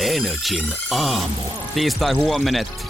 Energin aamu. Tiistai huomenet.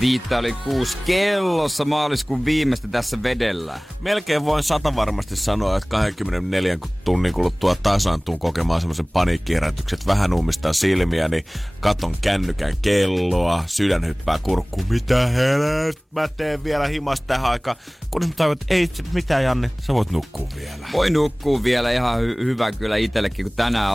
Viittä oli kuusi kellossa maaliskuun viimeistä tässä vedellä. Melkein voin sata varmasti sanoa, että 24 tunnin kuluttua tasaantuu kokemaan semmoisen paniikkiherätykset. Vähän ummistaa silmiä, niin katon kännykän kelloa, sydän hyppää kurkkuun. Mitä helvet, mä teen vielä himas tähän aikaan. Kunnes mä tajuin, että ei mitään Janne, sä voit nukkua vielä. Voi nukkua vielä ihan hy- hyvä kyllä itsellekin, kun tänään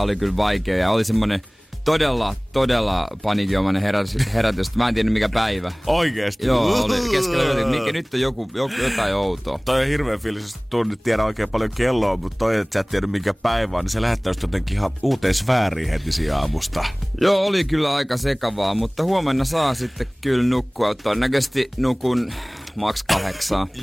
oli kyllä vaikea ja oli semmonen todella, todella paniikinomainen herätys, herätys. Mä en tiedä mikä päivä. Oikeesti? Joo, oli keskellä yötä, mikä nyt on joku, joku, jotain outoa. Toi on hirveän fiilis, että tunnit tiedä oikein paljon kelloa, mutta toi, että sä et tiedä mikä päivä on, niin se lähettää just jotenkin ihan uuteen sfääriin heti siinä aamusta. Joo, oli kyllä aika sekavaa, mutta huomenna saa sitten kyllä nukkua. Todennäköisesti nukun maks kahdeksaa.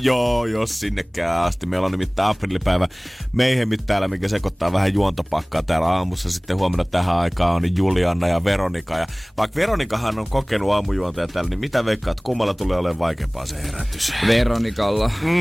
Joo, jos sinnekään asti. Meillä on nimittäin aprillipäivä meihemmit täällä, mikä sekoittaa vähän juontopakkaa täällä aamussa. Sitten huomenna tähän aikaan on Julianna ja Veronika. Ja vaikka Veronikahan on kokenut aamujuontaja täällä, niin mitä veikkaat, kummalla tulee olemaan vaikeampaa se herätys? Veronikalla.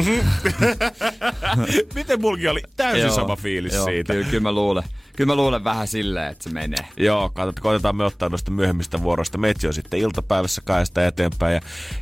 Miten mulki oli täysin Joo, sama fiilis joo, siitä? Kyllä, kyllä mä luulen. Kyllä mä luulen vähän silleen, että se menee. Joo, katsotaan, koitetaan me ottaa noista myöhemmistä vuoroista. Metsi on sitten iltapäivässä kahdesta eteenpäin ja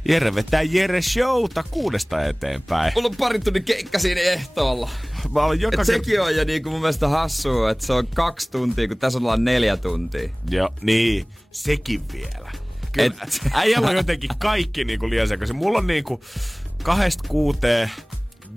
Jere vetää Jere Showta kuudesta eteenpäin. Mulla on pari tunnin keikka siinä ehtoolla. Mä olen joka Et sekin on jo niinku mun mielestä hassua, että se on kaksi tuntia, kun tässä ollaan neljä tuntia. Joo, niin, sekin vielä. Kyllä, Et- äijällä on jotenkin kaikki niinku liian sekaisin. Mulla on niinku kahdesta kuuteen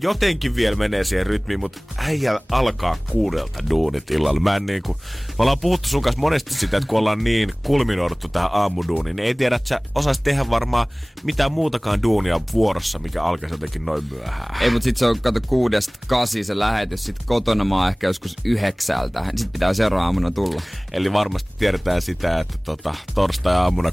jotenkin vielä menee siihen rytmiin, mutta äijä alkaa kuudelta duunit illalla. Mä en niinku, me ollaan puhuttu sun kanssa monesti sitä, että kun ollaan niin kulminoiduttu tähän aamuduuniin, niin ei tiedä, että sä osaisit tehdä varmaan mitään muutakaan duunia vuorossa, mikä alkaisi jotenkin noin myöhään. Ei, mutta sit se on, kato, kuudesta kasi se lähetys. Sit kotona mä oon ehkä joskus yhdeksältä. Sit pitää seuraavana aamuna tulla. Eli varmasti tiedetään sitä, että tota, torstai-aamuna,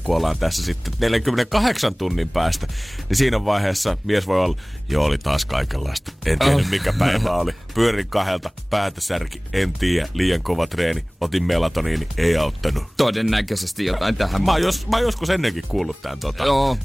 kun ollaan tässä sitten 48 tunnin päästä, niin siinä vaiheessa mies voi olla, joo, oli taas kaikenlaista. En tiedä, mikä päivä oli. Pyörin kahdelta, päätä särki, en tiedä, liian kova treeni, otin melatoniini, ei auttanut. Todennäköisesti jotain tähän. Mä jos, mä joskus ennenkin kuullut tämän tota. Joo.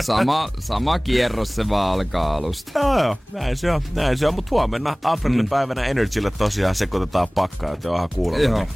Sama, sama kierros se vaan alkaa alusta. Joo, joo, näin se on, näin se on. Mutta huomenna aprillipäivänä mm. Energylle tosiaan sekoitetaan pakkaa, joten onhan kuulolla. Joo. Niin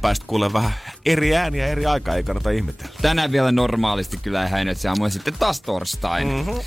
päästä kuulemaan vähän eri ääniä eri aikaa, ei kannata ihmetellä. Tänään vielä normaalisti kyllä ihan nyt se sitten taas torstain. Mm-hmm.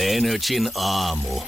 Energin aamu.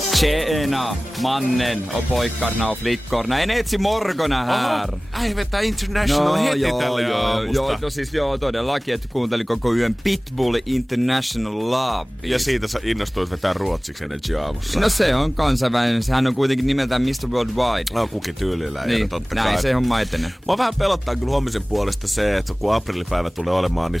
Tjena, mannen och pojkarna och flickorna. En etsi morgona här. Äi vetää International heti joo, tälle joo, aamusta. joo, no siis joo, todellakin, että kuuntelin koko yön Pitbull International Love. Ja siitä sä innostuit vetää ruotsiksi Energy aamussa. No se on kansainvälinen, sehän on kuitenkin nimeltään Mr. Worldwide. No kukin tyylillä. niin, totta näin kai. se homma etenee. Mua vähän pelottaa kyllä huomisen puolesta se, että kun aprillipäivä tulee olemaan, niin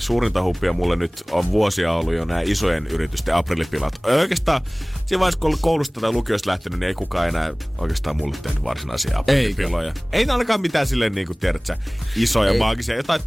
suurinta hupia mulle nyt on vuosia ollut jo nämä isojen yritysten aprillipilat. Oikeastaan siinä vaiheessa, kun koulusta tai lukiosta lähtenyt, niin ei kukaan enää oikeastaan mulle tehnyt varsinaisia aprillipiloja. Ei ainakaan mitään silleen niin kuin tiedät sä, isoja, Ei. maagisia, jotain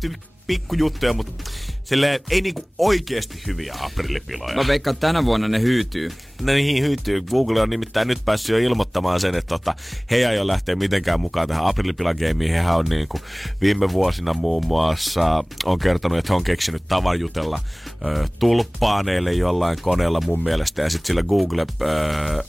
pikkujuttuja, mutta silleen, ei niinku oikeasti hyviä aprillipiloja. Mä veikkaan, että tänä vuonna ne hyytyy. No niin hyytyy. Google on nimittäin nyt päässyt jo ilmoittamaan sen, että tota, he ei ole lähteä mitenkään mukaan tähän aprillipilageimiin. Hehän on niin kuin viime vuosina muun muassa on kertonut, että he on keksinyt tavan jutella ö, tulppaaneille jollain koneella mun mielestä. Ja sitten sillä Google ö,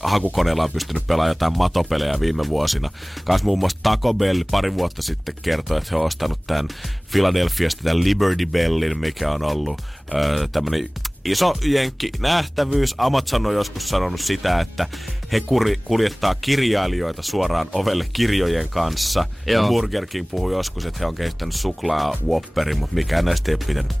hakukoneella on pystynyt pelaamaan jotain matopelejä viime vuosina. Kans muun muassa Taco Bell pari vuotta sitten kertoi, että he on ostanut tämän Philadelphiasta tämän Liberty Bellin, mikä on ollut ö, tämmönen iso jenkki nähtävyys. Amazon on joskus sanonut sitä, että he kuri, kuljettaa kirjailijoita suoraan ovelle kirjojen kanssa. Joo. Burger King puhui joskus, että he on kehittänyt suklaa Whopperin, mutta mikään näistä ei ole pitänyt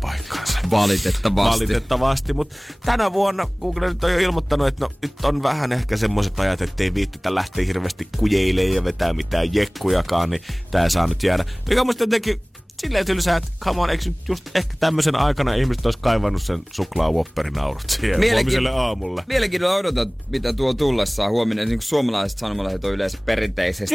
paikkaansa. Valitettavasti. Valitettavasti, mutta tänä vuonna Google nyt on jo ilmoittanut, että no, nyt on vähän ehkä semmoiset ajat, että ei viittitä lähteä hirveästi kujeilemaan ja vetää mitään jekkujakaan, niin tää saa nyt jäädä. Mikä on musta jotenkin silleen tylsää, että come on, eikö just ehkä tämmöisen aikana ihmiset olisi kaivannut sen suklaa Whopperin naurut siihen Mielenki- huomiselle aamulle. Mielenkiinnolla odotan, mitä tuo tullessaan huominen. Niin kuin suomalaiset sanomalehdet on yleensä perinteisesti,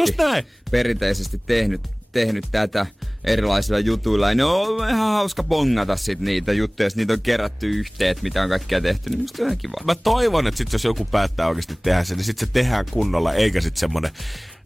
Just näin. perinteisesti tehnyt. tehnyt tätä erilaisilla jutuilla. Ja ne on ihan hauska bongata sit niitä juttuja, jos niitä on kerätty yhteen, mitä on kaikkea tehty, niin musta on ihan kiva. Mä toivon, että sit jos joku päättää oikeasti tehdä sen, niin sit se tehdään kunnolla, eikä sit semmonen,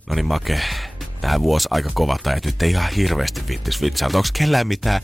no niin make, tää vuosi aika kova tai että nyt ei ihan hirveästi viittis vitsaa. Onko kellään mitään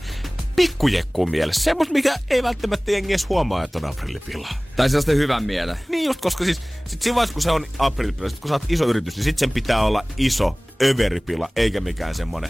pikkujekkuun mielessä? Semmos, mikä ei välttämättä jengi edes huomaa, että on aprillipila. Tai sellaista hyvän mieleen. Niin just, koska siis sit siinä vaiheessa, kun se on aprillipila, sit kun sä oot iso yritys, niin sit sen pitää olla iso överipila, eikä mikään semmonen,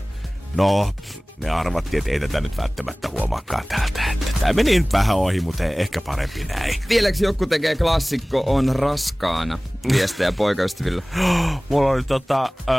no, me arvattiin, että ei tätä nyt välttämättä huomaakaan täältä. Että tää meni nyt vähän ohi, mutta ei, ehkä parempi näin. Vieläks joku tekee klassikko on raskaana viestejä poikaystäville? Mulla oli tota, öö,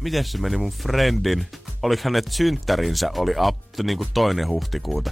miten se meni mun friendin, oliko hänet synttärinsä, oli up, niin kuin toinen huhtikuuta.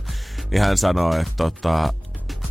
Niin hän sanoi, että tota,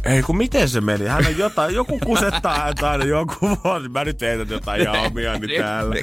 ei kun miten se meni? Hän on jotain, joku kusettaa häntä aina joku vuosi. Mä nyt heitän jotain ihan omiani täällä.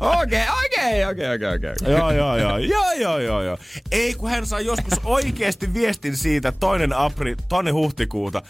Okei, okei, okei, okei, okei. Joo, joo, joo, joo, joo, joo, joo. Ei kun hän sai joskus oikeasti viestin siitä toinen, apri, toinen huhtikuuta,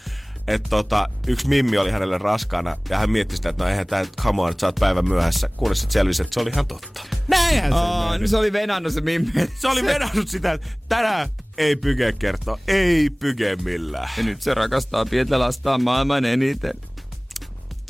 että tota, yksi mimmi oli hänelle raskaana ja hän mietti sitä, että no eihän tää nyt come on, että sä oot päivän myöhässä. Kunnes sitten selvisi, että se oli ihan totta. Näinhän se meni. niin se oli venannut se mimmi. Se oli vedannut sitä, että tänään ei pyke kertoa, ei pyke millään. Ja nyt se rakastaa pientä lastaan maailman eniten.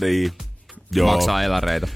Niin. Joo. Maksaa elareita.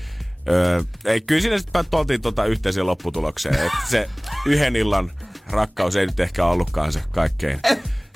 Öö, ei, kyllä siinä sitten oltiin tota yhteiseen lopputulokseen. että se yhden illan rakkaus ei nyt ehkä ollutkaan se kaikkein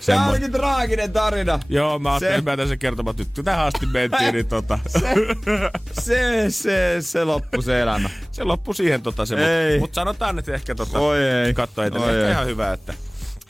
Tämä semmo... olikin traaginen tarina. Joo, mä ajattelin, Se- että mä tässä kertomaan tyttö. Tähän asti mentiin, niin tota... Se, se, se loppu se elämä. se loppui siihen tota se. Mutta mut sanotaan, että ehkä tota... Oi ei. Katso Oi edelleen. Ehkä ei. ihan hyvä, että...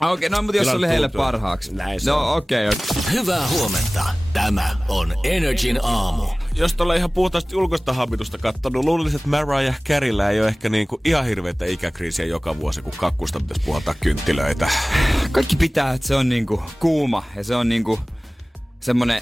Okei, no mutta jos oli heille parhaaksi. Näin se. No okei, okay, okay. Hyvää huomenta. Tämä on Energin aamu. Jos tuolla ihan puhtaasti ulkoista habitusta katsonut, luulisin, että Mariah Careyllä ei ole ehkä niinku ihan hirveitä ikäkriisiä joka vuosi, kun kakkusta pitäisi puhaltaa kynttilöitä. Kaikki pitää, että se on niinku kuuma ja se on niinku semmonen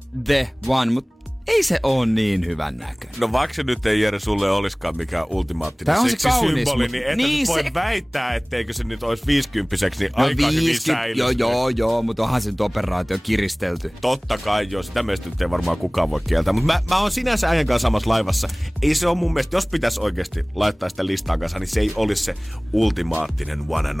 the one, mutta ei se oo niin hyvän näköinen. No vaikka se nyt ei Jere sulle olisikaan mikään ultimaattinen Tää on se kaunis, seksisymboli, mut- niin et niin niin voi se- väittää, etteikö se nyt olisi viisikymppiseksi, niin aika hyvin 50 säilynyt. joo, joo, joo, mutta onhan se nyt operaatio kiristelty. Totta kai, joo. Sitä meistä nyt ei varmaan kukaan voi kieltää. Mutta mä, mä oon sinänsä äijän kanssa samassa laivassa. Ei se ole mun mielestä, jos pitäisi oikeasti laittaa sitä listaa kanssa, niin se ei olisi se ultimaattinen one and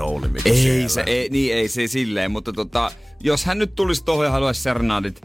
only, mikä Ei siellä. se, ei, niin ei se silleen, mutta tota, jos hän nyt tulisi tohon ja haluaisi serenadit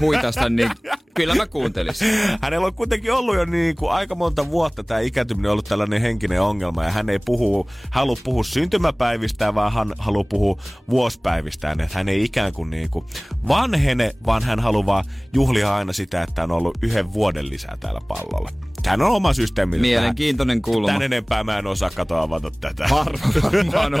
huitasta, niin kyllä mä kuuntelisin. Hänellä on kuitenkin ollut jo niin kuin aika monta vuotta tämä ikääntyminen ollut tällainen henkinen ongelma ja hän ei puhu, halua puhua syntymäpäivistään, vaan hän haluaa puhua vuospäivistään. Että hän ei ikään kuin, niin kuin vanhene, vaan hän haluaa juhlia aina sitä, että on ollut yhden vuoden lisää täällä pallolla. Hän on oma systeemi. Mielenkiintoinen kulma. Tän enempää mä en osaa katoa avata tätä. Varmaan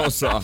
osaa.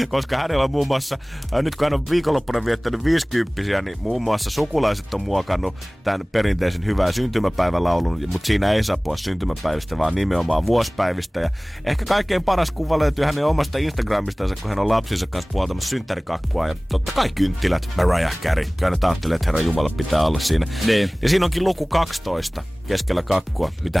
Koska hänellä on muun muassa, äh, nyt kun hän on viikonloppuna viettänyt 50 niin muun muassa sukulaiset on muokannut tämän perinteisen hyvää syntymäpäivälaulun, mutta siinä ei saa puhua syntymäpäivistä, vaan nimenomaan vuospäivistä. Ja ehkä kaikkein paras kuva löytyy hänen omasta Instagramistansa, kun hän on lapsinsa kanssa puoltamassa synttärikakkua. Ja totta kai kynttilät, Mariah Carey. Kyllä ne ajattelee, että Herra Jumala pitää olla siinä. Niin. Ja siinä onkin luku 12 keskellä kakkua, mitä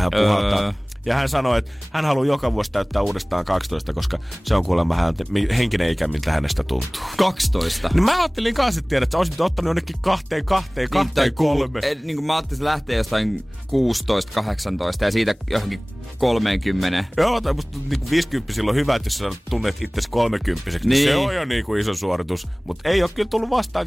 hän puhaltaa. Öö. Ja hän sanoi, että hän haluaa joka vuosi täyttää uudestaan 12, koska se on kuulemma hän, henkinen ikä, miltä hänestä tuntuu. 12. Niin mä ajattelin kanssa, että tiedät, että sä olisit ottanut jonnekin kahteen, kahteen, Niin, kahteen, ku- kolme. eh, niin kuin mä ajattelin, että lähtee jostain 16, 18 ja siitä johonkin 30. Joo, tai musta niin kuin 50 on hyvä, että jos sä tunnet itsesi 30 niin. Niin. se on jo niin kuin iso suoritus. Mutta ei ole kyllä tullut vastaan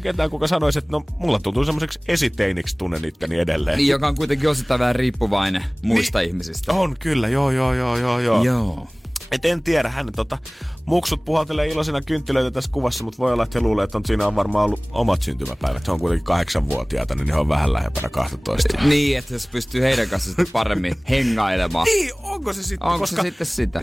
ketään, kuka sanoisi, että no mulla tuntuu semmoiseksi esiteiniksi tunnen itteni edelleen. Niin, joka on kuitenkin osittain vähän riippuvainen muista Niin. ihmisistä. On kyllä, 去了，要要要要要。Et en tiedä, hän tota, muksut puhaltelee iloisena kynttilöitä tässä kuvassa, mutta voi olla, että he luulee, että on, siinä on varmaan ollut omat syntymäpäivät. He on kuitenkin kahdeksanvuotiaita, niin he on vähän lähempänä 12. Niin, että jos pystyy heidän kanssa sitten paremmin hengailemaan. Niin, onko se sitten? Onko se sitten sitä?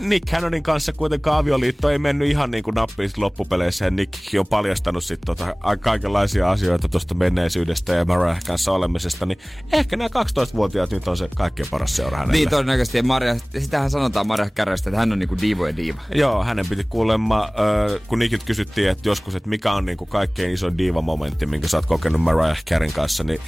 Nick Cannonin kanssa kuitenkaan avioliitto ei mennyt ihan niin kuin nappiin loppupeleissä. Ja Nickkin on paljastanut sit tota, kaikenlaisia asioita tuosta menneisyydestä ja Mariah kanssa olemisesta. Niin ehkä nämä 12-vuotiaat nyt on se kaikkein paras seura hänelle. Niin todennäköisesti. Ja Marja, sitähän sanotaan Marja Kärrestä, että hän on niinku divo ja diiva. Joo, hänen piti kuulemma, äh, kun Nikit kysyttiin, että joskus, että mikä on niinku kaikkein iso diva-momentti, minkä sä oot kokenut Mariah Careyn kanssa, niin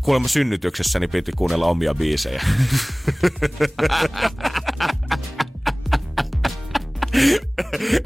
kuulemma synnytyksessä niin piti kuunnella omia biisejä.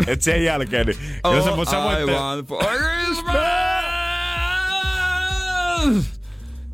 Et sen jälkeen, niin kyllä sä, sä voit I want for Christmas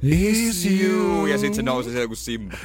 is you. Ja sit se nousi se joku Simba.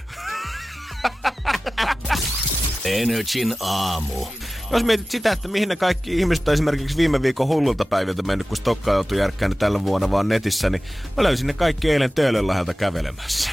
Energin aamu. Jos mietit sitä, että mihin ne kaikki ihmiset on esimerkiksi viime viikon hullulta päiviltä mennyt, kun Stokka joutui järkkään ne tällä vuonna vaan netissä, niin mä löysin ne kaikki eilen Töölön läheltä kävelemässä.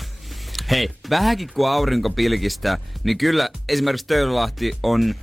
Hei, vähänkin kun aurinko pilkistää, niin kyllä esimerkiksi Töölölahti on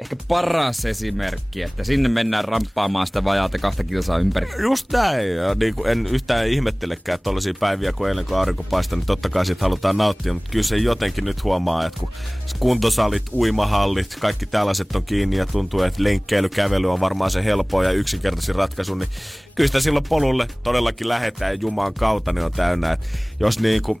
ehkä paras esimerkki, että sinne mennään ramppaamaan sitä vajaata kahta kilsaa ympäri. Just näin. Ja niin kuin en yhtään ihmettelekään tollaisia päiviä kuin eilen, kun aurinko paistaa, niin totta kai siitä halutaan nauttia. Mutta kyllä se jotenkin nyt huomaa, että kun kuntosalit, uimahallit, kaikki tällaiset on kiinni ja tuntuu, että lenkkeily, kävely on varmaan se helppo ja yksinkertaisin ratkaisu, niin kyllä sitä silloin polulle todellakin lähetään ja Jumaan kautta ne on täynnä. Et jos niin kuin,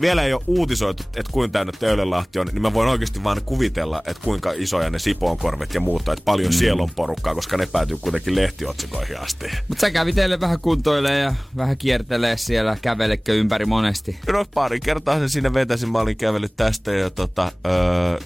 vielä ei ole uutisoitu, että kuinka täynnä Töölönlahti on, niin mä voin oikeasti vaan kuvitella, että kuinka isoja ne Sipoonkorvet ja muuta, että paljon mm. siellä on porukkaa, koska ne päätyy kuitenkin lehtiotsikoihin asti. Mutta sä kävit teille vähän kuntoilee ja vähän kiertelee siellä, kävelekö ympäri monesti? No pari kertaa sen sinne vetäsin, mä olin kävellyt tästä ja tota, öö,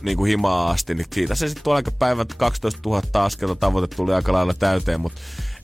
niin kuin himaa asti, niin siitä se sitten aika päivät 12 000 askelta tavoite tuli aika lailla täyteen, mutta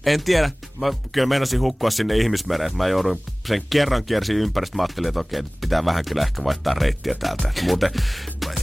en tiedä. Mä kyllä meinasin hukkua sinne ihmismereen. Mä jouduin sen kerran kiersin ympäristöä. Mä ajattelin, että okei, pitää vähän kyllä ehkä vaihtaa reittiä täältä. Muuten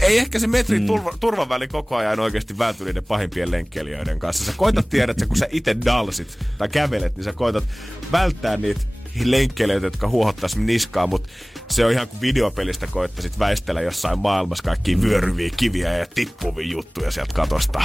ei ehkä se metrin mm. turva, turvaväli koko ajan oikeasti välty niiden pahimpien lenkkeilijöiden kanssa. Sä koitat tiedä, että kun sä itse dalsit tai kävelet, niin sä koitat välttää niitä lenkkeilijät, jotka huohottais niskaa, mutta se on ihan kuin videopelistä koittaisit väistellä jossain maailmassa kaikki vyöryviä kiviä ja tippuvia juttuja sieltä katosta.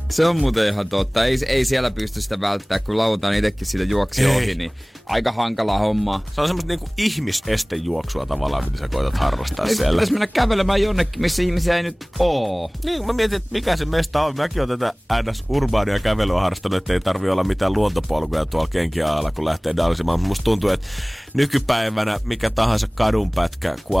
Se on muuten ihan totta. Ei, ei siellä pysty sitä välttää, kun lauantaina itsekin siitä juoksi ei. ohi, niin aika hankala homma. Se on semmoista niinku ihmisestejuoksua tavallaan, mitä sä koetat harrastaa ei, siellä. Pitäisi mennä kävelemään jonnekin, missä ihmisiä ei nyt oo. Niin, mä mietin, että mikä se mesta on. Mäkin on tätä ns. urbaania kävelyä harrastanut, että ei tarvi olla mitään luontopolkuja tuolla kenkiä alla, kun lähtee dalsimaan. Musta tuntuu, että nykypäivänä mikä tahansa kadunpätkä, kun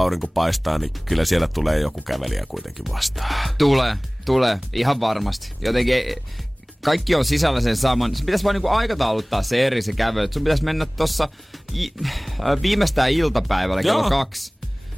aurinko paistaa, niin kyllä siellä tulee joku kävelijä kuitenkin vastaan. Tulee, tulee, ihan varmasti. Jotenkin kaikki on sisällä sen saman. Se pitäisi vaan niinku aikatauluttaa se eri se kävely. Sun pitäisi mennä tossa i, äh, viimeistään iltapäivällä kello kaksi.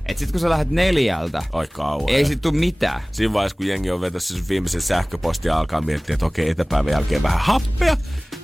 Et sit kun sä lähdet neljältä, Ai kauan. ei sit tuu mitään. Siinä vaiheessa, kun jengi on vetässä sen viimeisen sähköpostia ja alkaa miettiä, että okei, etäpäivän jälkeen vähän happea,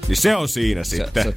niin se on siinä se, sitten. Se,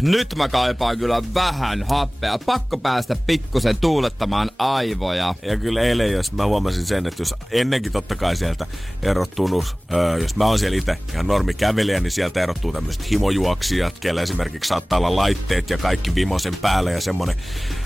nyt mä kaipaan kyllä vähän happea. Pakko päästä pikkusen tuulettamaan aivoja. Ja kyllä eilen, jos mä huomasin sen, että jos ennenkin totta kai sieltä erottunut, öö, jos mä oon siellä itse ihan normi kävelijä, niin sieltä erottuu tämmöiset himojuoksijat, kelle esimerkiksi saattaa olla laitteet ja kaikki vimosen päälle ja semmonen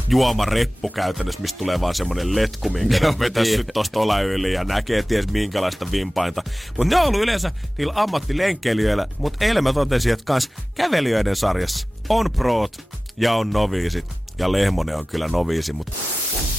juomareppu käytännössä, mistä tulee vaan semmonen letku, minkä ne vetäisi niin. tosta yli ja näkee ties minkälaista vimpainta. Mutta ne on ollut yleensä niillä ammattilenkkeilijöillä, mutta eilen mä totesin, että kans kävelijöiden sarjassa on proot ja on noviisit. Ja Lehmonen on kyllä noviisi, mutta...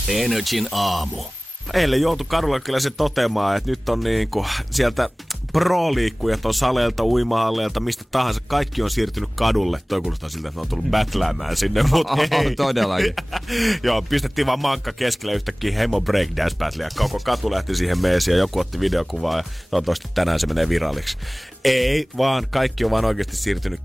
Energin aamu. Eilen joutui kadulla kyllä se toteamaan, että nyt on niinku sieltä pro-liikkujat on saleelta, uimahalleelta, mistä tahansa. Kaikki on siirtynyt kadulle. Toi kuulostaa siltä, että ne on tullut battleämään sinne, mutta ei. Todellakin. Joo, pistettiin vaan mankka keskelle yhtäkkiä hemo breakdance battle ja koko katu lähti siihen meesiin ja joku otti videokuvaa ja toivottavasti tänään se menee viralliksi. Ei, vaan kaikki on vaan oikeasti siirtynyt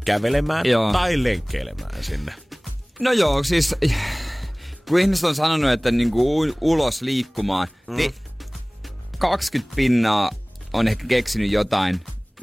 kävelemään joo. tai lenkkeilemään sinne. No joo, siis kun ihmiset on sanonut, että niinku ulos liikkumaan, mm. niin 20 pinnaa on ehkä keksinyt jotain,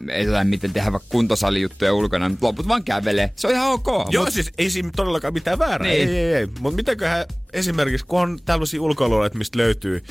ei jotain miten tehdä vaikka kuntosalijuttuja ulkona, mutta loput vaan kävelee. Se on ihan ok. Joo, mut... siis ei siinä todellakaan mitään väärää. Niin. Ei, ei, ei. Mutta mitäköhän esimerkiksi, kun on tällaisia ulkoiluja, mistä löytyy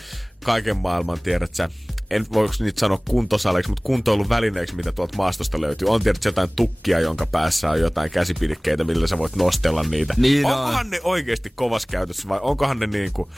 kaiken maailman, tiedät sä, en voiko niitä sanoa kuntosaleiksi, mutta kuntoilun välineeksi, mitä tuolta maastosta löytyy. On tietysti jotain tukkia, jonka päässä on jotain käsipidikkeitä, millä sä voit nostella niitä. Niin onkohan on. ne oikeasti kovas käytössä vai onkohan ne niinku...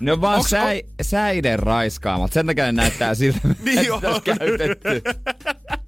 Ne on vaan Onks, säi, on... säiden raiskaamat. Sen takia ne näyttää siltä, niin että on käytetty.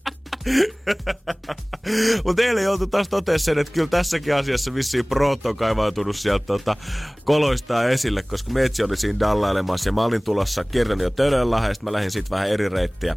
Mutta eilen joutui taas toteamaan sen, että kyllä tässäkin asiassa vissiin Proto on kaivautunut sieltä tota, koloistaa esille, koska Metsi oli siinä dallailemassa ja mä olin tulossa kerran jo Tölönlahden, ja mä lähdin sitten vähän eri reittiä.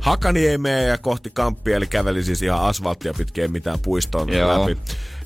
Hakaniemeen ja kohti Kamppia, eli kävelin siis ihan asfalttia pitkin, mitään puistoon läpi.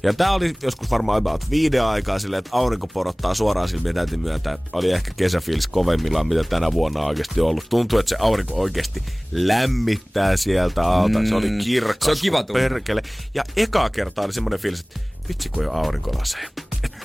Ja tää oli joskus varmaan about viiden aikaa silleen, että aurinko porottaa suoraan silmiä täytyy myöntää. Oli ehkä kesäfiilis kovemmillaan, mitä tänä vuonna on oikeasti ollut. Tuntuu, että se aurinko oikeasti lämmittää sieltä alta. Mm. Se oli mm. kirkas. Se on kiva perkele. Ja eka kertaa oli semmoinen fiilis, että vitsi kun ei ole aurinkolaseja.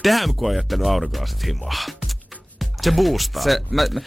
Damn kun on jättänyt aurinkolaset himaa. Se boostaa. Se, mä, mä,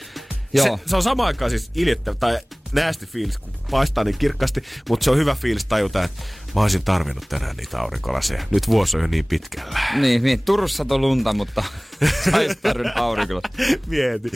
Joo. Se, se on sama aikaan siis iljettävä, tai näästi fiilis, kun paistaa niin kirkkaasti, mutta se on hyvä fiilis tajuta, että mä olisin tarvinnut tänään niitä aurinkolaseja. Nyt vuosi on jo niin pitkällä. Niin, niin. Turussa on lunta, mutta tarvinnut aurinkolaseja. Mieti.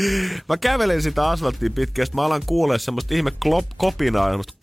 Mä kävelen sitä asfalttiin pitkään, mä alan kuulee semmoista ihme klop, kopinaa, semmoista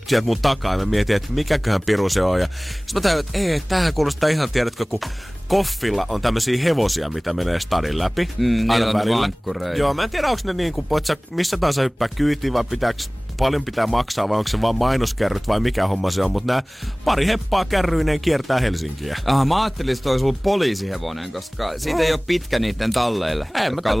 sieltä mun takaa ja mä mietin, että mikäköhän piru se on. Ja sitten mä tajun, että ei, tämähän kuulostaa ihan, tiedätkö, kun Koffilla on tämmöisiä hevosia, mitä menee stadin läpi. Mm, aina välillä. vankkureita. Joo, mä en tiedä, onko ne niin kuin, voit sä missä tahansa hyppää kyytiin vai pitääkö paljon pitää maksaa vai onko se vaan mainoskärryt vai mikä homma se on, mutta nämä pari heppaa kärryineen kiertää Helsinkiä. Aha, mä ajattelin, että olisi ollut poliisihevonen, koska siitä ei ole pitkä niiden talleille, Ei, mä joka ta-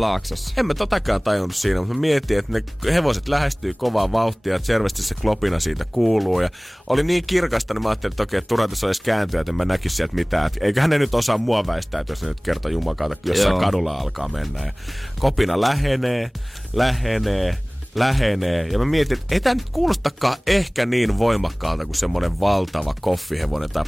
laaksossa. En mä totakaan tajunnut siinä, mutta mä mietin, että ne hevoset lähestyy kovaa vauhtia, että selvästi se klopina siitä kuuluu. Ja oli niin kirkasta, niin mä ajattelin, että okei, että turha tässä olisi kääntyä, että en mä näkisi sieltä mitään. Et eiköhän ne nyt osaa mua väistää, että jos ne nyt kerta jumakaata jossain Joo. kadulla alkaa mennä. Ja kopina lähenee, lähenee, lähenee. Ja mä mietin, että ei tämä nyt kuulostakaan ehkä niin voimakkaalta kuin semmoinen valtava koffihevonen tai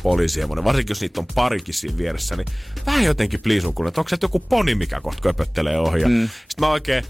poliisihevonen. Varsinkin jos niitä on parikin siinä vieressä, niin vähän jotenkin pliisun kun, että onko se joku poni, mikä kohta köpöttelee ohi. Mm. Sitten mä oikein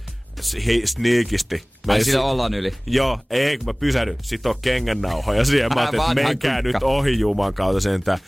sneakisti. Ai menin sillä si- ollaan yli. Joo, ei kun mä pysähdyn, sit on kengännauhoja siihen. Mä ajattelin, että menkää kukka. nyt ohi Juman kautta sentään.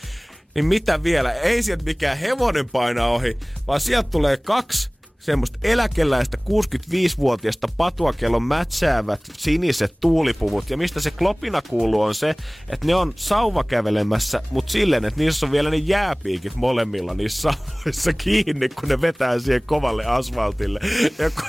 Niin mitä vielä? Ei sieltä mikään hevonen painaa ohi, vaan sieltä tulee kaksi semmoista eläkeläistä 65-vuotiaista patuakellon mätsäävät siniset tuulipuvut. Ja mistä se klopina kuuluu on se, että ne on sauva kävelemässä, mutta silleen, että niissä on vielä ne jääpiikit molemmilla niissä sauvoissa kiinni, kun ne vetää siihen kovalle asfaltille. Ja kun...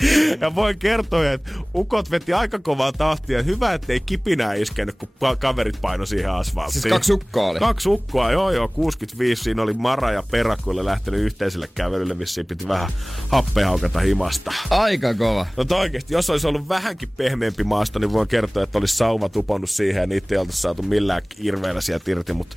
Ja voin kertoa, että ukot veti aika kovaa tahtia. Hyvä, ettei kipinää iskenyt, kun kaverit paino siihen asfalttiin. Siis kaksi ukkoa oli? Kaksi ukkoa, joo joo. 65, siinä oli Mara ja Perakkuille lähtenyt yhteiselle kävelylle, missä piti vähän happea haukata himasta. Aika kova. No oikeesti, jos olisi ollut vähänkin pehmeämpi maasta, niin voin kertoa, että olisi sauva tupannut siihen ja niitä ei oltaisi saatu millään irveellä sieltä irti, mutta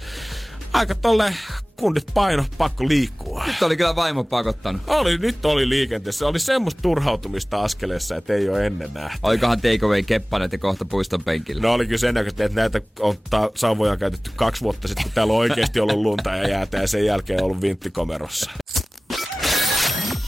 aika tolle kundit paino, pakko liikkua. Nyt oli kyllä vaimo pakottanut. Oli, nyt oli liikenteessä. Oli semmoista turhautumista askeleessa, että ei ole ennen nähty. Olikohan takeaway keppanet ja kohta puiston penkillä. No oli kyllä sen näköistä, että näitä on ta- sauvoja käytetty kaksi vuotta sitten, kun täällä on oikeasti ollut lunta ja jäätä ja sen jälkeen ollut vinttikomerossa.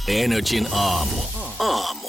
Energin aamu. Aamu.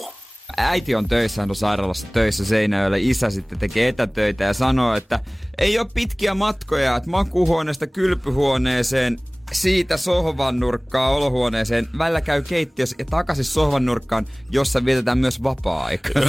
äiti on töissä, hän on sairaalassa töissä Seinäjöllä, isä sitten tekee etätöitä ja sanoo, että ei ole pitkiä matkoja, että makuuhuoneesta kylpyhuoneeseen siitä sohvan nurkkaa olohuoneeseen, välillä käy keittiössä ja takaisin sohvan nurkkaan, jossa vietetään myös vapaa-aikaa.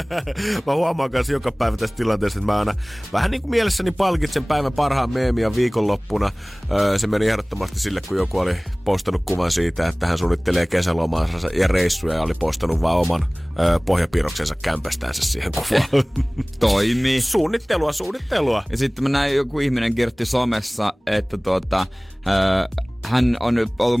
mä huomaan kanssa joka päivä tässä tilanteessa, että mä aina vähän niin kuin mielessäni palkitsen päivän parhaan meemiä viikonloppuna. Öö, se meni ehdottomasti sille, kun joku oli postannut kuvan siitä, että hän suunnittelee kesälomaansa ja reissuja ja oli postannut vaan oman öö, pohjapiirroksensa kämpästäänsä siihen kuvaan. Toimii. suunnittelua, suunnittelua. Ja sitten mä näin joku ihminen kirjoitti somessa, että tuota, ö, hän on nyt ollut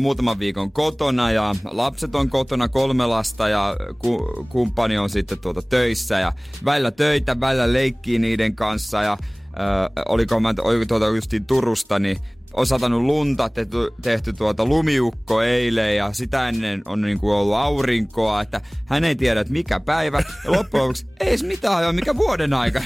muutaman viikon kotona ja lapset on kotona, kolme lasta ja ku, kumppani on sitten tuota töissä ja välillä töitä, välillä leikkii niiden kanssa ja ö, oliko mä oliko tuota justiin Turusta, niin on satanut lunta, tehty, tehty tuota lumiukko eilen ja sitä ennen on niinku ollut aurinkoa, että hän ei tiedä, että mikä päivä. Ja loppujen lopuksi ei edes mitään ajoa, mikä vuoden aika.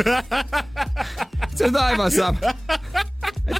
Se on aivan sama.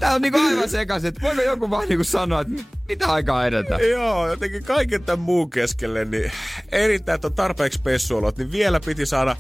Tää on niinku aivan sekaisin, että voiko joku vaan niinku sanoa, että mitä aikaa edetään. Joo, jotenkin kaiken tämän muun keskelle, niin erittäin, että on tarpeeksi pessuolot, niin vielä piti saada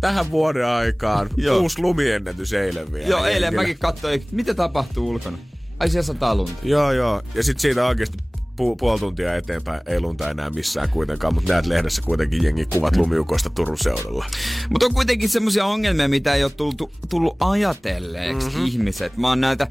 tähän vuoden aikaan uusi lumiennätys eilen vielä. Joo, eilen mäkin katsoin, mitä tapahtuu ulkona. Ai siellä sataa lunta. Joo, joo. Ja sitten siitä oikeasti pu- puoli tuntia eteenpäin ei lunta enää missään kuitenkaan, mutta näet lehdessä kuitenkin jengi kuvat lumiukoista Turun seudulla. Mutta on kuitenkin semmoisia ongelmia, mitä ei ole tullut, tullut ajatelleeksi Mhm. mm-hmm. ihmiset. Mä oon näitä,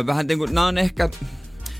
ö, vähän niin kuin, nää on ehkä,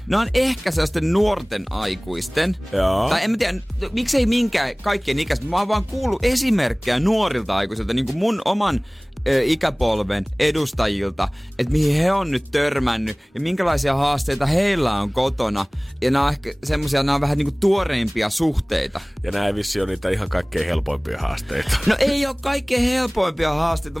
nää on ehkä sellaisten nuorten aikuisten. Joo. Tai en mä tiedä, miksei minkään kaikkien ikäistä. Mä oon vaan kuullut esimerkkejä nuorilta aikuisilta, niin kuin mun oman ö, ikäpolven edustajilta, että mihin he on nyt törmännyt ja minkälaisia haasteita heillä on kotona. Ja nämä on ehkä semmosia, nämä on vähän niin kuin tuoreimpia suhteita. Ja näin vissi on niitä ihan kaikkein helpoimpia haasteita. No ei ole kaikkein helpoimpia haasteita,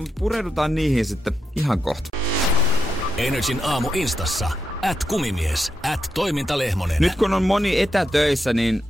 mutta pureudutaan niihin sitten ihan kohta. Energin aamu instassa. At kumimies. At toimintalehmonen. Nyt kun on moni etätöissä, niin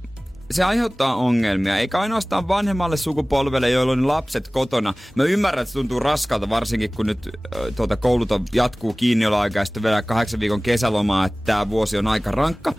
se aiheuttaa ongelmia, eikä ainoastaan vanhemmalle sukupolvelle, joilla on lapset kotona. Mä ymmärrän, että se tuntuu raskalta, varsinkin kun nyt äh, tuota, koulut on, jatkuu kiinnioloaikaa ja sitten vielä kahdeksan viikon kesälomaa, että tämä vuosi on aika rankka.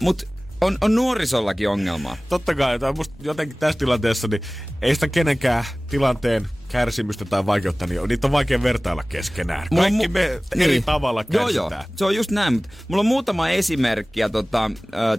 Mutta on, on nuorisollakin ongelmaa. Totta kai, tai musta jotenkin tässä tilanteessa, niin ei sitä kenenkään tilanteen kärsimystä tai vaikeutta, niin niitä on vaikea vertailla keskenään. Mulla Kaikki mu- me eri niin. tavalla Joo, kärsitään. joo. Se on just näin. Mutta mulla on muutama esimerkkiä tota,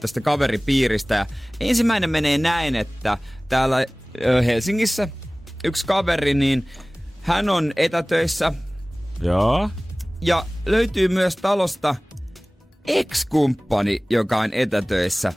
tästä kaveripiiristä. Ja ensimmäinen menee näin, että täällä Helsingissä yksi kaveri, niin hän on etätöissä Joo. ja löytyy myös talosta ex-kumppani, joka on etätöissä.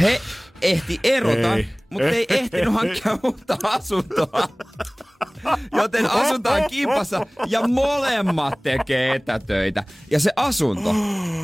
He ehti erota, Ei. mutta ei ehtinyt hankkia uutta asuntoa. Joten asunto on kimpassa ja molemmat tekee etätöitä. Ja se asunto,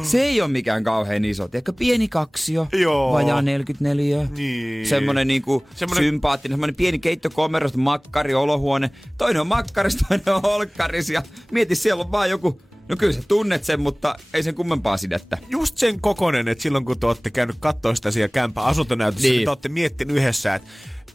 se ei ole mikään kauhean iso. Tiedätkö, pieni kaksio, Joo. vajaa 44. Niin. Semmonen niinku Semmonen- sympaattinen, semmonen pieni keittokomero, makkari, olohuone. Toinen on makkaris, toinen on olkkaris ja mieti, siellä on vaan joku, no kyllä sä tunnet sen, mutta ei sen kummempaa sidettä. Just sen kokonen, että silloin kun te olette käynyt katsoa sitä siellä kämpä asuntonäytössä, niin. Niin. te olette miettinyt yhdessä, että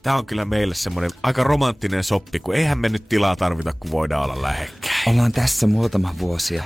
tämä on kyllä meille semmoinen aika romanttinen soppi, kun eihän me nyt tilaa tarvita, kun voidaan olla lähekkäin. Ollaan tässä muutama vuosia.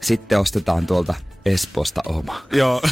Sitten ostetaan tuolta Espoosta oma. Joo.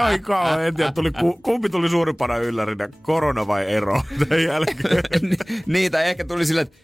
Ai kauan, en tiedä, tuli, ku- kumpi tuli suurimpana yllärinä, korona vai ero tämän jälkeen. Ni- Niitä ehkä tuli sille, että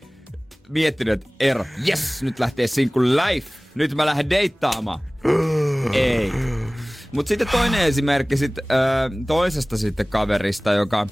miettinyt, että ero, yes, nyt lähtee sinkku life. Nyt mä lähden deittaamaan. Ei. Mutta sitten toinen esimerkki sit, ö, toisesta sitten kaverista, joka,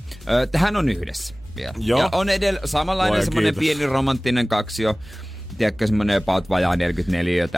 ö, hän on yhdessä vielä. Joo. Ja on edellä samanlainen Voi semmoinen kiitos. pieni romanttinen kaksio. Tiedätkö, semmoinen about vajaa 44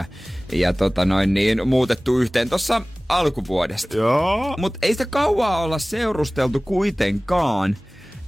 ja tota noin niin, muutettu yhteen tuossa alkuvuodesta. Joo. Mutta ei sitä kauaa olla seurusteltu kuitenkaan,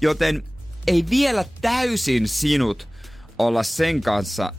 joten ei vielä täysin sinut olla sen kanssa,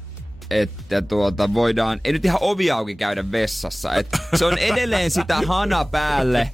että tuota voidaan, ei nyt ihan ovi auki käydä vessassa. Et se on edelleen sitä hana päälle.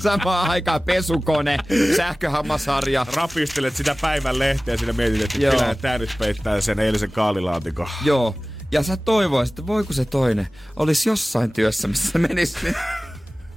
Samaan aikaan pesukone, sähköhammasharja. Rapistelet sitä päivän lehteä ja siinä mietit, että Joo. kyllähän tää nyt peittää sen eilisen kaalilaatikon. Joo. Ja sä toivoisit, että voiko se toinen olisi jossain työssä, missä menisi.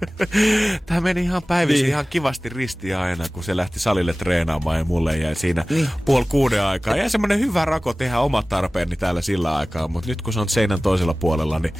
Tämä meni ihan päivisin Niin. ihan kivasti ristiin aina, kun se lähti salille treenaamaan ja mulle jäi siinä niin. puoli kuuden aikaa. Ja semmonen hyvä rako tehdä omat tarpeeni täällä sillä aikaa, mutta nyt kun se on seinän toisella puolella, niin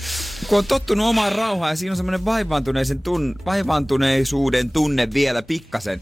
kun on tottunut omaan rauhaan ja siinä on semmoinen vaivaantuneisen tun, vaivaantuneisuuden tunne vielä pikkasen.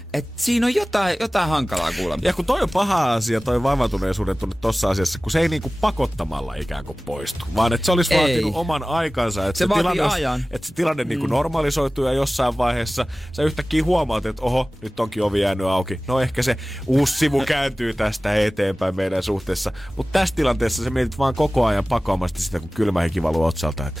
Et siinä on jotain, jotain hankalaa kuulemma. Ja kun toi on paha asia, toi vaivautuneisuuden tunne tossa asiassa, kun se ei niinku pakottamalla ikään kuin poistu, vaan että se olisi Ei. vaatinut oman aikansa. Että Se vaatii tilanne, ajan. Että se tilanne niinku normalisoituu ja jossain vaiheessa sä yhtäkkiä huomaat, että oho, nyt onkin ovi jäänyt auki. No ehkä se uusi sivu kääntyy tästä eteenpäin meidän suhteessa. Mutta tässä tilanteessa sä mietit vaan koko ajan pakoamasti sitä, kun kylmä hiki valuu otsalta. Että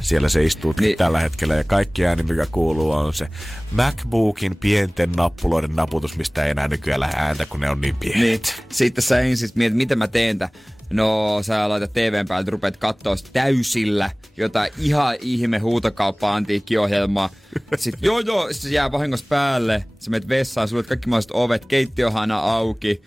siellä se istuu niin. Tällä hetkellä ja kaikki ääni, mikä kuuluu, on se MacBookin pienten nappuloiden naputus, mistä ei enää nykyään lähde ääntä, kun ne on niin pienet. Niin. Sitten sä ensin mietit, miten mä teen tä. No, sä laitat TVn päälle, rupeat sit täysillä jotain ihan ihme huutokauppa antiikkiohjelmaa. Sitten joo joo, sit se jää vahingossa päälle. Sä menet vessaan, sulle kaikki mahdolliset ovet, keittiöhana auki,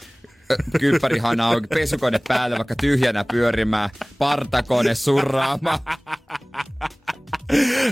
ö, kylppärihana auki, pesukone päälle vaikka tyhjänä pyörimään, partakone surraamaan.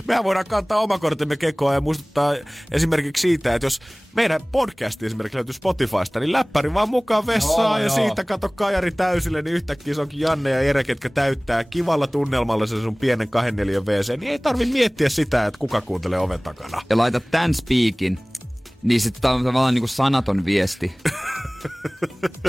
Mehän voidaan kantaa omakortemme kekoa ja muistuttaa esimerkiksi siitä, että jos meidän podcasti esimerkiksi löytyy Spotifysta, niin läppäri vaan mukaan vessaan Joo, ja joo. siitä kato kajari täysille, niin yhtäkkiä se onkin Janne ja Ere, ketkä täyttää kivalla tunnelmalla sen sun pienen 24 WC, niin ei tarvi miettiä sitä, että kuka kuuntelee oven takana. Ja laitat tän speakin, niin sitten tää on tavallaan niinku sanaton viesti.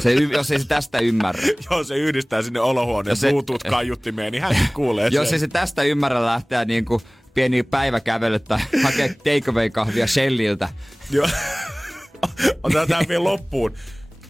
Se, jos ei se tästä ymmärrä. Jos se yhdistää sinne olohuoneen Ja se- Bluetooth kaiuttimeen, niin hän kuulee Jos sen. ei se tästä ymmärrä lähteä niinku pieni päiväkävely tai hakea takeaway-kahvia Shelliltä. Joo. Otetaan tämä vielä loppuun.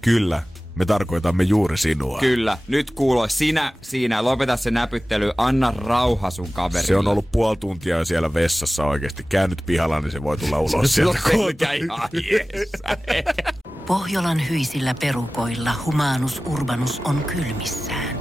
Kyllä, me tarkoitamme juuri sinua. Kyllä, nyt kuuloi sinä siinä, lopeta se näpyttely, anna rauha sun kaverille. Se on ollut puoli tuntia siellä vessassa oikeasti. Käynyt pihalla, niin se voi tulla ulos Se on sieltä. selkä ihan. Pohjolan hyisillä perukoilla humanus urbanus on kylmissään.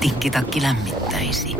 Tikkitakki lämmittäisi.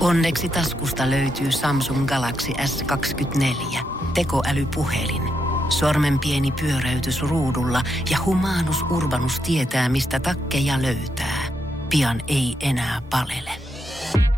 Onneksi taskusta löytyy Samsung Galaxy S24 tekoälypuhelin. Sormen pieni pyöräytys ruudulla ja humanus urbanus tietää, mistä takkeja löytää. Pian ei enää palele.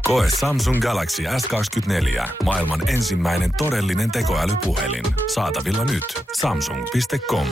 Koe Samsung Galaxy S24. Maailman ensimmäinen todellinen tekoälypuhelin. Saatavilla nyt. Samsung.com.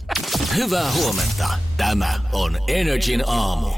Hyvää huomenta. Tämä on Energin aamu.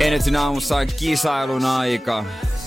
Energin aamussa on kisailun aika.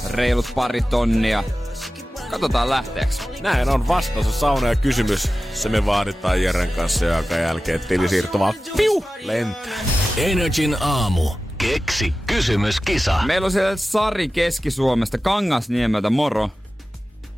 Reilut pari tonnia. Katsotaan lähteeksi. Näin on vastaus sauna ja kysymys. Se me vaaditaan Jeren kanssa, joka jälkeen tilisiirto vaan piu, lentää. Energin aamu. Keksi kysymyskisa. Meillä on siellä Sari Keski-Suomesta, Kangasniemeltä, moro.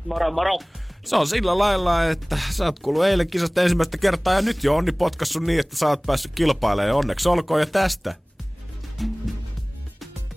Moro moro. Se on sillä lailla, että sä oot kuullut eilen kisasta ensimmäistä kertaa ja nyt jo onni potkassu niin, että sä oot päässyt kilpailemaan. Onneksi olkoon ja tästä.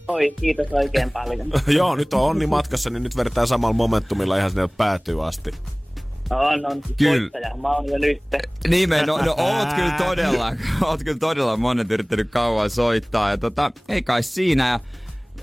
Oi, kiitos oikein paljon. Joo, nyt on onni matkassa, niin nyt vedetään samalla momentumilla ihan sinne päätyy asti. On, on. Kyllä. Voittaja. Mä oon jo nyt. Nimen, no, no oot kyllä todella, oot kyllä todella monet yrittänyt kauan soittaa. Ja tota, ei kai siinä. Ja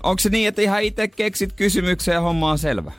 onko se niin, että ihan itse keksit kysymyksen ja homma on selvä?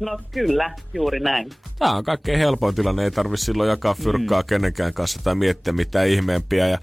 No kyllä, juuri näin. Tämä on kaikkein helpoin tilanne, ei tarvi silloin jakaa fyrkkaa mm. kenenkään kanssa tai miettiä mitään ihmeempiä. Ja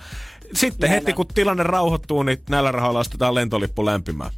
sitten heti kun tilanne rauhoittuu, niin näillä rahoilla ostetaan lentolippu lämpimään.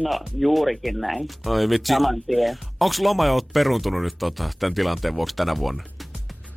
No juurikin näin. Oi vitsi. Saman tien. Onko lomajout peruntunut nyt tota, tämän tilanteen vuoksi tänä vuonna?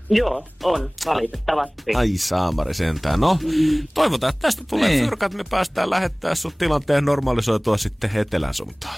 Joo, on, valitettavasti. Ai saamari sentään. No, toivotaan, että tästä tulee Niin. fyrkat, me päästään lähettää sun tilanteen normalisoitua sitten etelän suuntaan.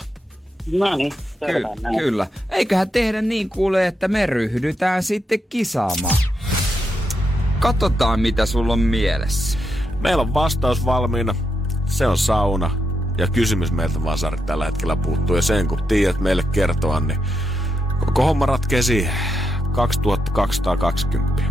No niin, Ky- näin. kyllä. Eiköhän tehdä niin kuule, että me ryhdytään sitten kisaamaan. Katsotaan, mitä sulla on mielessä. Meillä on vastaus valmiina. Se on sauna. Ja kysymys meiltä vaan Sari tällä hetkellä puuttuu. Ja sen kun tiedät meille kertoa, niin koko homma ratkee siihen. 2220.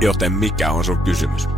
Joten mikä on sun kysymys?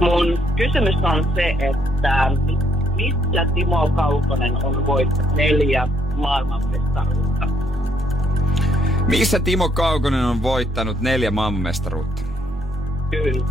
Mun kysymys on se, että missä Timo Kaukonen on voittanut neljä maailmanmestaruutta? Missä Timo Kaukonen on voittanut neljä maailmanmestaruutta? Kyllä.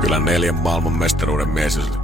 Kyllä neljän maailmanmestaruuden mies. Jos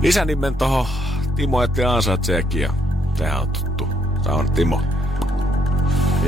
Lisänimen tohon Timo ette ansaitseekin ja sehän on tuttu. Se on Timo.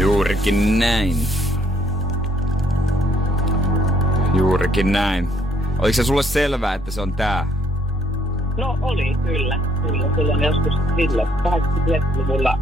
Juurikin näin. Juurikin näin. Oliko se sulle selvää, että se on tää? No oli, kyllä. Kyllä, silloin joskus sille 80-luvulla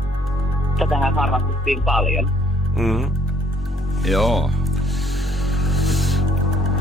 tätähän harrastettiin paljon. Mm-hmm. Joo.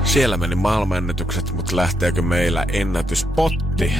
Siellä meni maailmanennätykset, mutta lähteekö meillä ennätyspotti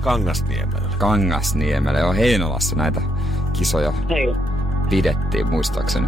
Kangasniemellä? Kangasniemelle. Joo, Heinolassa näitä kisoja Hei, pidettiin muistaakseni.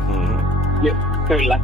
j- kyllä.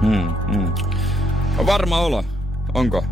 Hmm, hmm. On varma olo. Onko?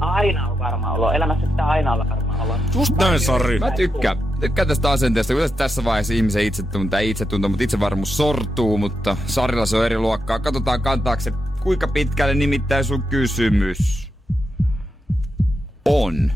Aina on varma olo. Elämässä pitää aina olla varma olo. Just näin, Sari. Mä tykkään. Tykkään tästä asenteesta. Kyllä tässä vaiheessa ihmisen itsetunto, tai itsetunto, mutta itsevarmuus sortuu, mutta Sarilla se on eri luokkaa. Katsotaan kantaako se kuinka pitkälle nimittäin sun kysymys on.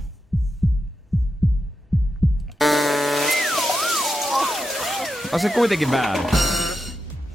On se kuitenkin väärin.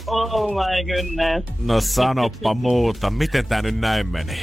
Oh my goodness. No sanoppa muuta. Miten tää nyt näin meni?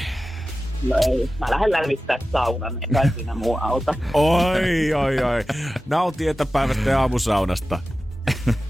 No ei. Mä lähden lämmittää saunan, ei kai siinä muu auta. Oi, oi, oi. Nauti etäpäivästä ja aamusaunasta.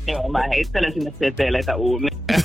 Joo, mä heittelen sinne seteleitä uuniin.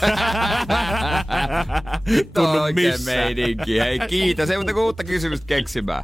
Tunnu Oikein missään. meininki. Hei kiitos. Ei muuta kuin uutta kysymystä keksimään.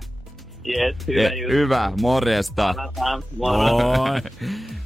Yes, hyvä just. hyvä, morjesta. Palataan. Moro. Oi.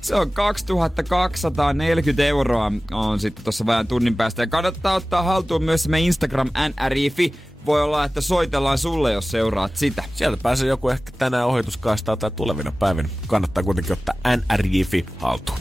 Se on 2240 euroa on sitten tuossa vähän tunnin päästä. Ja kannattaa ottaa haltuun myös me Instagram nrifi. Voi olla, että soitellaan sulle, jos seuraat sitä. Sieltä pääsee joku ehkä tänään ohituskaistaa tai tulevina päivinä. Kannattaa kuitenkin ottaa NRJFI haltuun.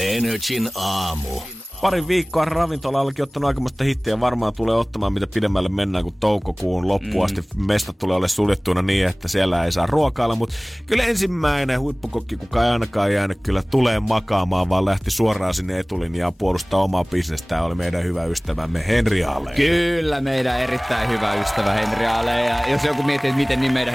Energin aamu. Pari viikkoa ravintola olikin ottanut aikamoista hittiä. Varmaan tulee ottamaan mitä pidemmälle mennään, kun toukokuun loppuun asti mestat tulee ole suljettuina niin, että siellä ei saa ruokailla. Mutta kyllä ensimmäinen huippukokki, kuka ei ainakaan jäänyt, kyllä tulee makaamaan, vaan lähti suoraan sinne etulinjaan puolustaa omaa bisnestään. Oli meidän hyvä ystävämme Henri Ale. Kyllä, meidän erittäin hyvä ystävä Henri Ale. Ja jos joku miettii, että miten niin meidän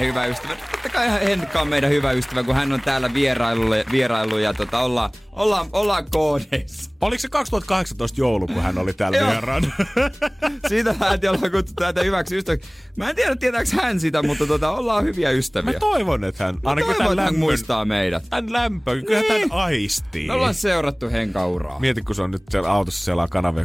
hyvä ystävä, niin totta kai Henrikka on meidän hyvä ystävä, kun hän on täällä vierailu, vierailu ja tota, ollaan, ollaan, ollaan koodeissa. Oliko se 2018 joulu, kun hän oli täällä vieraan? Siitä lähtien ollaan kutsuttu tätä hyväksi ystäväksi. Mä en tiedä, tietääkö hän sitä, mutta tota, ollaan hyviä ystäviä. Mä toivon, että hän, Mä ainakin toivon, tämän hän lämpön, muistaa meidät. tämän lämpön, kyllä Niin. tämän aistii. Me ollaan seurattu Henkauraa. Mieti, kun se on nyt siellä autossa siellä kanavia.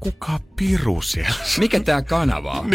Kuka piru siellä? Mikä tää kanava on?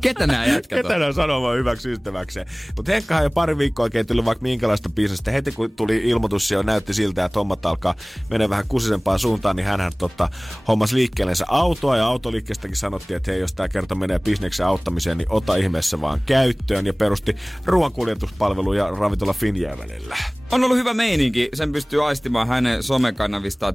Ketä nää jätkät? Ketä nää sanomaan hyväksi ystäväkseen? Mutta Henkkahan jo pari viikkoa oikein tuli vaikka minkälaista bisnestä. Heti kun tuli ilmoitus, se jo näytti siltä, että hommat alkaa mennä vähän kusisempaan suuntaan. niin hän tota, hommas liikkeellensä autoa ja autoliikkeestäkin sanottiin, että hei, jos tämä kerta menee bisneksen auttamiseen, niin ota ihmeessä vaan käyttöön ja perusti ruoankuljetuspalveluja ravintola Finjää välillä. On ollut hyvä meininki. Sen pystyy aistimaan hänen somekanavistaan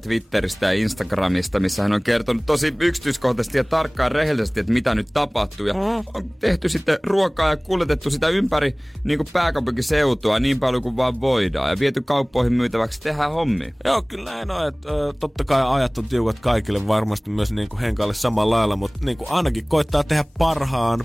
Twitteristä ja Instagramista, missä hän on kertonut tosi yksityiskohtaisesti ja tarkkaan rehellisesti, että mitä nyt tapahtuu. Ja on tehty sitten ruokaa ja kuljetettu sitä ympäri niin kuin pääkaupunkiseutua niin paljon kuin vaan voidaan. Ja viety kauppoihin myytäväksi, tehdään hommi. Joo, kyllä näin on. Että, ö, totta kai ajat on tiukat kaikille, varmasti myös niin kuin Henkalle samalla lailla, mutta niin kuin ainakin koittaa tehdä parhaan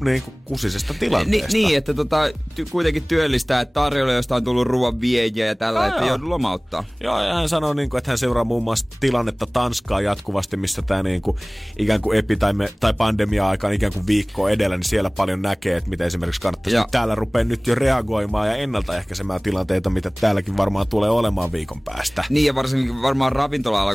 niin kuin kusisesta tilanteesta. Ni, niin, että tota, ty, kuitenkin työllistää, että tarjolla, josta on tullut ruoan viejiä ja tällä, että joo. joudu lomauttaa. Joo, ja hän sanoo, niin kuin, että hän seuraa muun muassa tilannetta Tanskaa jatkuvasti, missä tämä niin kuin, ikään kuin epi- tai, me, tai pandemia-aikaan ikään kuin viikko edellä, niin siellä paljon näkee, että mitä esimerkiksi kannattaisi Ja- täällä rupeaa nyt jo reagoimaan ja ennaltaehkäisemään tilanteita, mitä täälläkin varmaan tulee olemaan viikon päästä. Niin ja varsinkin varmaan ravintola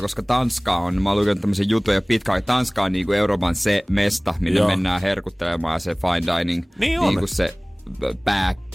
koska Tanska on, mä oon lukenut tämmöisen jutun jo pitkään, että Tanska on niinku Euroopan se mesta, minne Joo. mennään herkuttelemaan ja se fine dining, Niin on. niinku se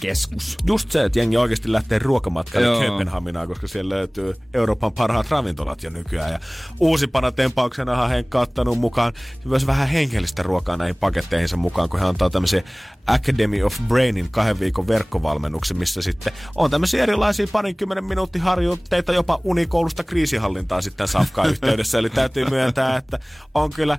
pääkeskus. Just se, että jengi oikeasti lähtee ruokamatkalle. Kööpenhaminaan, koska siellä löytyy Euroopan parhaat ravintolat jo nykyään. Ja uusipana tempauksena Henkka ottanut mukaan myös vähän henkilöstä ruokaa näihin paketteihinsa mukaan, kun hän antaa tämmöisen Academy of Brainin kahden viikon verkkovalmennuksen, missä sitten on tämmöisiä erilaisia parinkymmenen minuutin harjoitteita jopa unikoulusta kriisihallintaa sitten Safkaa yhteydessä. Eli täytyy myöntää, että on kyllä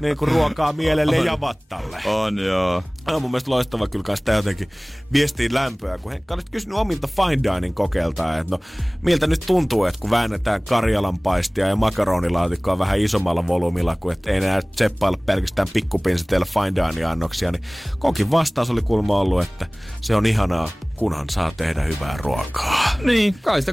niin kuin ruokaa mielelle ja vattalle. On joo. On mun mielestä loistava kyllä tää jotenkin viestiin lämpöä, kun Henkka olit kysynyt omilta fine dining kokeiltaan, että no miltä nyt tuntuu, että kun väännetään karjalan paistia ja makaronilaatikkoa vähän isommalla volyymilla, kuin että ei enää tseppailla pelkästään pikkupinseteillä fine dining annoksia, niin kokin vastaus oli kulma ollut, että se on ihanaa, kunhan saa tehdä hyvää ruokaa. Niin, kai sitä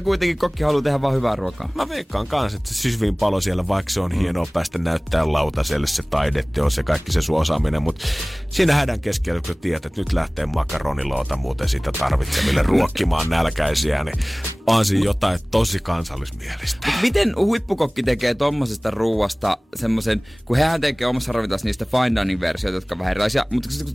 kuitenkin kokki haluaa tehdä vaan hyvää ruokaa. Mä veikkaan kanssa, että se sysvin palo siellä, vaikka se on mm. hienoa päästä näyttää lautaselle se taideteos ja kaikki se sun osaaminen, mutta siinä hädän keskellä, kun tiedät, että nyt lähtee makaroniloota muuten sitä tarvitsemille ruokkimaan nälkäisiä, niin on siinä jotain tosi kansallismielistä. Miten huippukokki tekee tommosesta ruuasta semmoisen, kun hehän tekee omassa ravintolassa niistä fine dining versioita, jotka on vähän erilaisia, mutta kun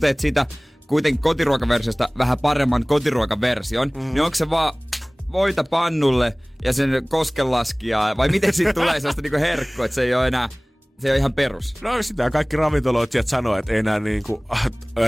teet siitä kuitenkin kotiruokaversiosta vähän paremman kotiruokaversion, mm. niin onko se vaan voita pannulle ja sen koskenlaskijaa, vai miten siitä tulee sellaista niinku herkkua, että se ei ole enää, se ole ihan perus? No sitä kaikki ravintoloitsijat sanoo, että ei nämä niinku,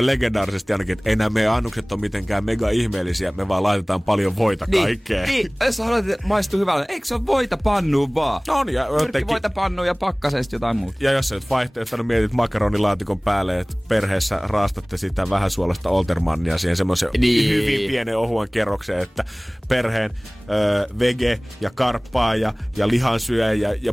legendaarisesti ainakin, että ei nämä meidän annokset ole mitenkään mega ihmeellisiä, me vaan laitetaan paljon voita kaikkeen. Niin, jos haluat, että maistuu hyvältä, eikö se ole voita pannuun vaan? No on, ja Pyrkki jotenkin, voita pannuun ja pakkasesta jotain muuta. Ja jos sä nyt vaihtoehtona mietit makaronilaatikon päälle, että perheessä raastatte sitä vähän suolasta Oltermannia siihen semmoisen Niin. hyvin pienen ohuen kerrokseen, että perheen ö, vege ja karppaa ja, ja lihansyöjä ja, ja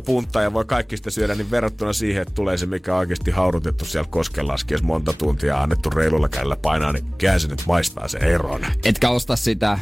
punttaa ja voi kaikki sitä syödä, niin verrattuna siihen, että tulee se, mikä on oikeasti haudutettu siellä koskenlaskiessa monta tuntia annettu reilulla kädellä painaa, niin kyllä se nyt maistaa se eron. Etkä osta sitä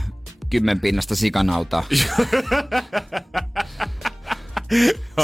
kymmenpinnasta sikanautaa.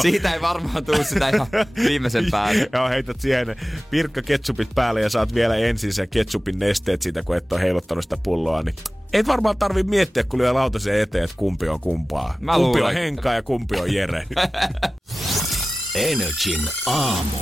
Siitä ei varmaan tule sitä ihan viimeisen päälle. Joo, heität siihen pirkka ketsupit päälle ja saat vielä ensin sen ketsupin nesteet siitä, kun et ole heiluttanut sitä pulloa, niin ei varmaan tarvi miettiä, kun lyö lautaseen eteen, että kumpi on kumpaa. Mä kumpi luulen, on Henka ja kumpi on Jere. Energin aamu.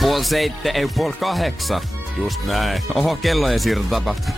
Puoli seitte, ei puoli kahdeksan. Just näin. Oho, kellojen siirto tapahtuu.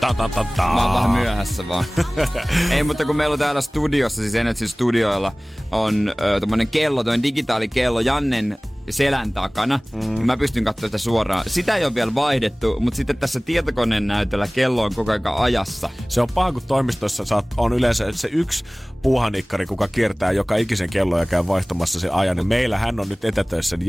Ta, ta, ta, ta. Mä oon vähän myöhässä vaan. Ei, mutta kun meillä on täällä studiossa, siis Energy studioilla, on ö, tommonen kello, toinen digitaalikello Jannen selän takana, mm. niin mä pystyn katsomaan sitä suoraan. Sitä ei ole vielä vaihdettu, mutta sitten tässä tietokoneen näytöllä kello on koko ajan ajassa. Se on paha, kun toimistossa saat, on yleensä se yksi puuhanikkari, kuka kiertää joka ikisen kello ja käy vaihtamassa se ajan. Niin meillä hän on nyt etätöissä, niin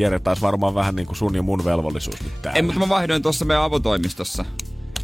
Jere taas varmaan vähän niin kuin sun ja mun velvollisuus nyt täällä. Ei, mutta mä vaihdoin tuossa meidän avotoimistossa.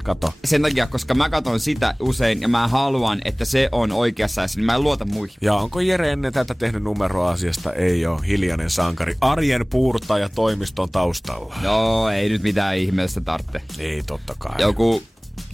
Kato. Sen takia, koska mä katson sitä usein ja mä haluan, että se on oikeassa ja niin mä en luota muihin. Ja onko Jere ennen tätä tehnyt numeroa asiasta? Ei ole. Hiljainen sankari. Arjen puurtaja toimiston taustalla. Joo, ei nyt mitään ihmeellistä tarvitse. Ei totta kai. Joku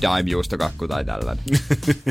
daim-juustokakku tai tällainen.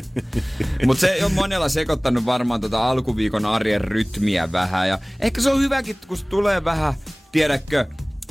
Mutta se on monella sekoittanut varmaan tota alkuviikon arjen rytmiä vähän. Ja ehkä se on hyväkin, kun se tulee vähän, tiedätkö,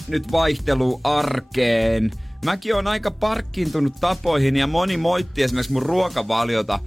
nyt vaihtelu arkeen. Mäkin on aika parkkiintunut tapoihin ja moni moitti esimerkiksi mun ruokavaliota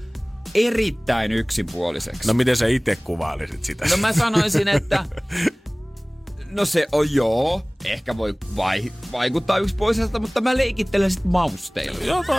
erittäin yksipuoliseksi. No miten sä itse kuvailisit sitä? No mä sanoisin, että no se on joo, ehkä voi vai, vaikuttaa yksipuoliselta, mutta mä leikittelen sit mausteilla. Joo,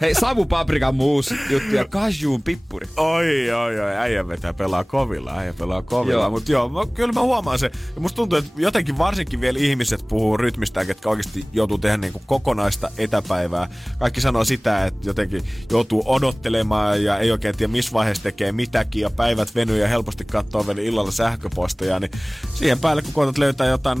Hei, savupaprikan muus juttu ja kajuun pippuri. Oi, oi, oi, äijä vetää pelaa kovilla, äijä pelaa kovilla. Joo. Joo. Mutta joo, mä, kyllä mä huomaan se. Ja musta tuntuu, että jotenkin varsinkin vielä ihmiset puhuu rytmistä, ketkä oikeasti joutuu tehdä niinku kokonaista etäpäivää. Kaikki sanoo sitä, että jotenkin joutuu odottelemaan ja ei oikein tiedä missä vaiheessa tekee mitäkin ja päivät venyy ja helposti katsoo vielä illalla sähköposteja, niin siihen päälle kun koetat löytää jotain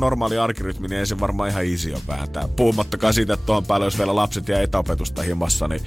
normaalia arkirytmiä, niin ei se varmaan ihan easy on vääntää. Puhumattakaan siitä, että tuohon päälle olisi vielä lapset ja etäopetusta himassa, niin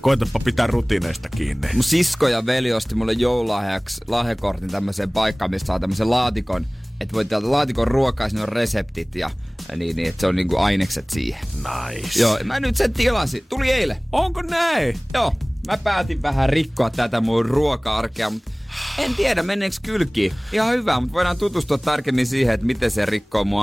koetapa pitää rutiineista kiinni. Mun sisko ja veli osti mulle joululahjaksi lahjakortin tämmöiseen paikkaan, missä saa tämmöisen laatikon, että voi täältä laatikon ruokaa, siinä on reseptit ja niin, niin että se on niinku ainekset siihen. Nice. Joo, mä nyt sen tilasin. Tuli eilen. Onko näin? Joo, mä päätin vähän rikkoa tätä mun ruoka-arkea, mutta en tiedä meneekö kylkiin. Ihan hyvä, mutta voidaan tutustua tarkemmin siihen, että miten se rikkoo mun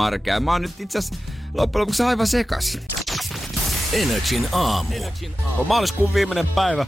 arkea. Mä oon nyt itse asiassa loppujen lopuksi aivan sekaisin. Energin aamu. On maaliskuun viimeinen päivä.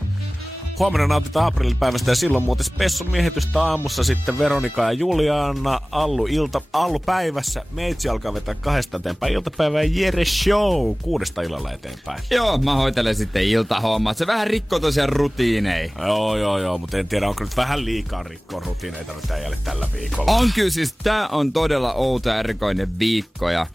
Huomenna nautitaan aprillipäivästä ja silloin muuten Spessun miehitystä aamussa sitten Veronika ja Juliana Allu, ilta, Allu päivässä. Meitsi alkaa vetää kahdesta eteenpäin iltapäivää ja Jere Show kuudesta illalla eteenpäin. Joo, mä hoitelen sitten iltahommat. Se vähän rikkoo tosiaan rutiinei. Joo, joo, joo, mutta en tiedä, onko nyt vähän liikaa rikkoa rutiineita nyt äijälle tällä viikolla. On kyllä siis, tää on todella outo ja erikoinen viikko ja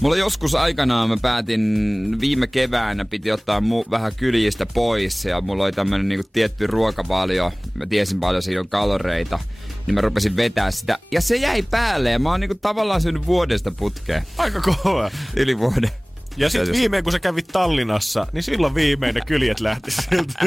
Mulla joskus aikanaan mä päätin viime keväänä piti ottaa mu- vähän kyljistä pois ja mulla oli tämmönen niinku tietty ruokavalio. Mä tiesin paljon siinä on kaloreita. Niin mä rupesin vetää sitä. Ja se jäi päälle ja mä oon niinku tavallaan syönyt vuodesta putkeen. Aika kova. Yli vuoden. Ja sitten viimein, kun sä kävit Tallinnassa, niin silloin viimein ne kyljet lähti siltä.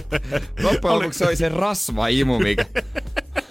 Loppujen lopuksi se oli se rasvaimu, mikä...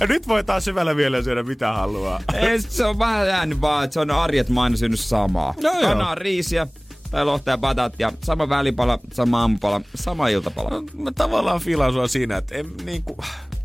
ja nyt voi taas syvällä vielä syödä mitä haluaa. Ei, se on vähän jäänyt vaan, että se on arjet syönyt samaa. No. Kanaa, riisiä, tai lohta ja. Sama välipala, sama aamupala, sama iltapala. No, mä tavallaan fiilaan sua siinä, että en, niinku,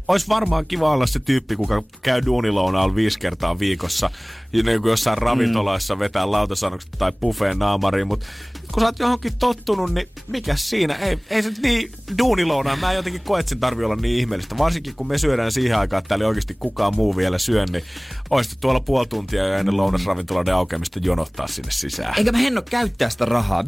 olisi varmaan kiva olla se tyyppi, kuka käy duunilounaalla viisi kertaa viikossa. Ja niin kuin jossain ravintolaissa vetää lautasannokset tai buffeen naamariin, mutta kun sä oot johonkin tottunut, niin mikä siinä? Ei, ei se niin duunilounaa. Mä en jotenkin koe, että sen tarvii olla niin ihmeellistä. Varsinkin kun me syödään siihen aikaan, että täällä ei oikeasti kukaan muu vielä syö, niin oisit tuolla puoli tuntia jo ennen lounasravintoloiden aukeamista jonottaa sinne sisään. Eikä mä en oo käyttää sitä rahaa.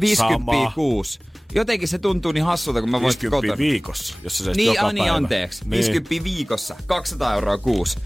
50 Sama. kuusi. Jotenkin se tuntuu niin hassulta, kun mä voin 50 kotona. viikossa, jos sä Niin, joka niin päivä. anteeksi. Niin. 50 viikossa. 200 euroa kuusi.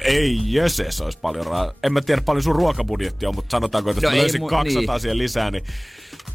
Ei jöse, se olisi paljon rahaa. En mä tiedä paljon sun ruokabudjetti on, mutta sanotaanko, että jos No mä löysin mu- 200 niin. siihen lisää, niin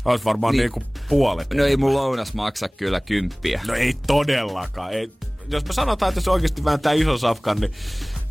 olisi varmaan Niin. niin. niinku puolet. No ei mun lounas maksa kyllä kymppiä. No ei todellakaan. Ei. Jos me sanotaan, että se oikeasti vääntää ison safkan, niin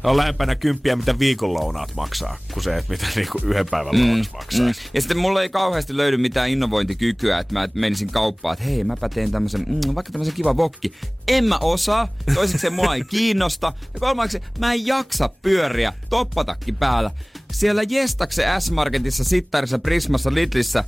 on lähempänä kymppiä, mitä viikon lounaat maksaa, kuin se, että mitä niinku yhden päivän mm, lounas maksaa. Mm. Ja sitten mulla ei kauheasti löydy mitään innovointikykyä, että mä menisin kauppaan, että hei, mäpä teen tämmöisen, mm, vaikka tämmöisen kiva vokki. En mä osaa, toiseksi mua ei kiinnosta, ja kolmanneksi mä en jaksa pyöriä toppatakki päällä. Siellä Jestakse S-Marketissa, Sittarissa, Prismassa, Lidlissä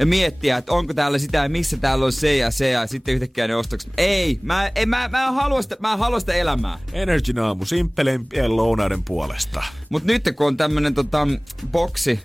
ja miettiä, että onko täällä sitä ja missä täällä on se ja se ja sitten yhtäkkiä ne ostokset. Ei, mä, ei, mä, mä, en halua sitä, mä en halua sitä elämää. Energy aamu simppelempien lounaiden puolesta. Mut nyt kun on tämmönen tota, boksi,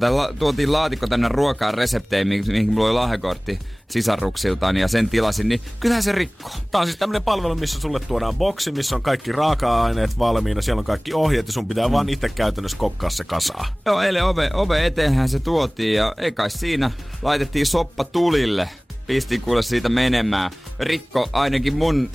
tai la, tuotiin laatikko tänne ruokaan resepteihin, mihin, mulla oli lahjakortti sisaruksiltaan ja sen tilasin, niin kyllähän se rikkoo. Tää on siis tämmönen palvelu, missä sulle tuodaan boksi, missä on kaikki raaka-aineet valmiina, siellä on kaikki ohjeet ja sun pitää mm. vaan itse käytännössä kokkaa se kasaa. Joo, eilen ove, ove eteenhän se tuotiin ja ei kai siinä laitettiin soppa tulille. Pistin kuule siitä menemään. Rikko ainakin mun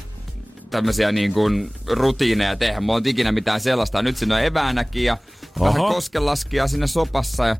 tämmöisiä niin kuin rutiineja tehdä. Mulla on ikinä mitään sellaista. Nyt siinä on eväänäkin ja Oho. vähän koskelaskia siinä sopassa ja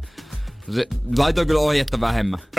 se laitoin kyllä ohjetta vähemmän.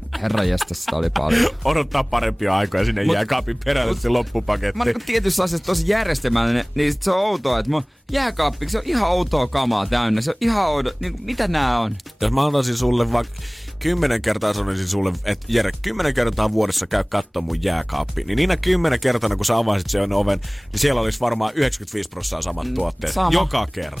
Herra sitä oli paljon. Odottaa parempia aikoja sinne Mut- jääkaapin perälle se loppupaketti. Mä oon tietyssä asiassa tosi järjestelmällinen, niin sit se on outoa, että mun jääkaappi, se on ihan outoa kamaa täynnä. Se on ihan outo, niin mitä nää on? Jos mä antaisin sulle vaikka kymmenen kertaa sanoisin sulle, että Jere, kymmenen kertaa vuodessa käy katsoa mun jääkaappi, niin niinä kymmenen kertana, kun sä avaisit sen oven, niin siellä olisi varmaan 95 prosenttia samat tuotteet. Mm, Sama. Joka kerta.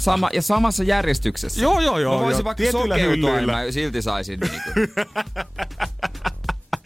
Sama, ja samassa järjestyksessä. Joo, joo, joo, Mä voisin joo. vaikka sokeutua mä silti saisin niinku.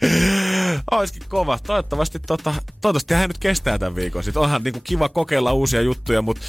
Olisikin kova. Toivottavasti, tota, toivottavasti hän nyt kestää tämän viikon. Sitten onhan niinku kiva kokeilla uusia juttuja, mutta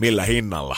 millä hinnalla?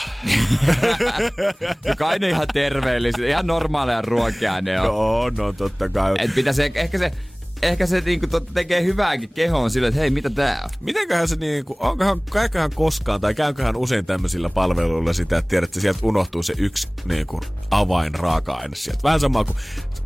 Kai ne ihan terveellisiä, ihan normaaleja ruokia ne on. No, no totta kai. Et pitäisi, ehkä se ehkä se niinku totta tekee hyvääkin kehoon silleen, että hei, mitä tää on? Mitenköhän se niinku, onkohan, käyköhän koskaan tai käyköhän usein tämmöisillä palveluilla sitä, että tiedät, että sieltä unohtuu se yksi niinku, avain raaka-aine sieltä. Vähän sama kuin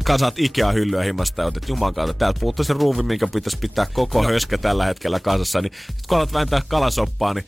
kasaat Ikea-hyllyä himmasta ja otet juman kautta. Täältä puuttuu se ruuvi, minkä pitäisi pitää koko no. höskä tällä hetkellä kasassa. Niin sit kun alat vääntää kalasoppaa, niin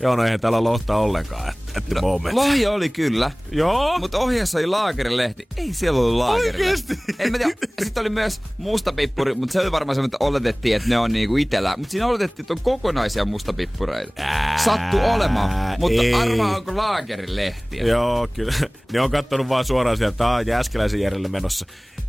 Joo, no eihän täällä lohta ollenkaan, at, at the no, moment. Lohja oli kyllä. Joo. Mutta ohjeessa oli laakerilehti. Ei siellä ollut laakerilehti. Oikeesti? En mä tiedä. Sitten oli myös mustapippuri, mutta se oli varmaan semmoinen, että oletettiin, että ne on niinku itellä. Mutta siinä oletettiin, että on kokonaisia mustapippureita. Ää, Sattu olemaan. Mutta ei. arvaa, onko laakerilehtiä. Joo, kyllä. Ne on kattonut vaan suoraan sieltä, tää on Jääskeläisen järjelle menossa.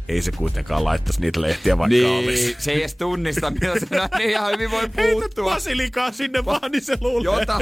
Ei se kuitenkaan laittaisi niitä lehtiä vaikka olisi. Niin, se ei edes tunnista, millä se näin niin ihan hyvin voi Heität puuttua. basilikaa sinne vaan, niin se luulee. Jota.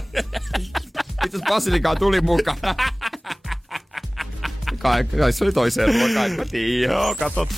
Itse asiassa basilikaa tuli mukaan. Kai, kai se oli toiseen ruokaan, en mä tiedä. Joo, katot.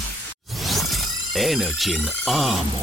Energin aamu.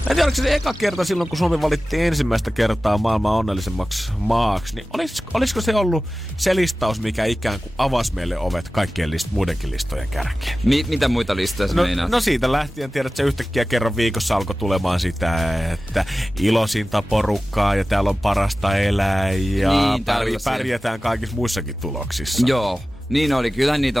En tiedä, oliko se eka kerta silloin, kun Suomi valittiin ensimmäistä kertaa maailman onnellisemmaksi maaksi, niin olis, olisiko se ollut se listaus, mikä ikään kuin avasi meille ovet kaikkien list, muidenkin listojen kärkeen? Mi- mitä muita listoja No, meinaat? no siitä lähtien tiedät, että se yhtäkkiä kerran viikossa alkoi tulemaan sitä, että iloisinta porukkaa ja täällä on parasta elää ja Niin, pär- pärjätään kaikissa muissakin tuloksissa. Joo, niin oli. Kyllä niitä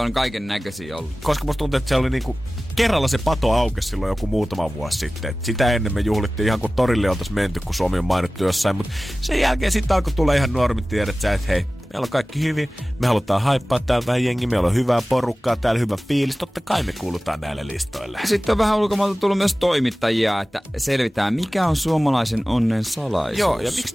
on kaiken näköisiä ollut. koska musta tuntuu, että se oli niinku kerralla se pato aukesi silloin joku muutama vuosi sitten. Et sitä ennen me juhlittiin ihan kuin torille oltaisiin menty, kun Suomi on mainittu jossain. Mutta sen jälkeen sitten alkoi tulla ihan normit tiedät sä, että hei, meillä on kaikki hyvin. Me halutaan haippaa täällä vähän jengi, meillä on hyvää porukkaa, täällä hyvä fiilis. Totta kai me kuulutaan näille listoille. Sitten on vähän ulkomailta tullut myös toimittajia, että selvitään, mikä on suomalaisen onnen salaisuus. Joo, ja miksi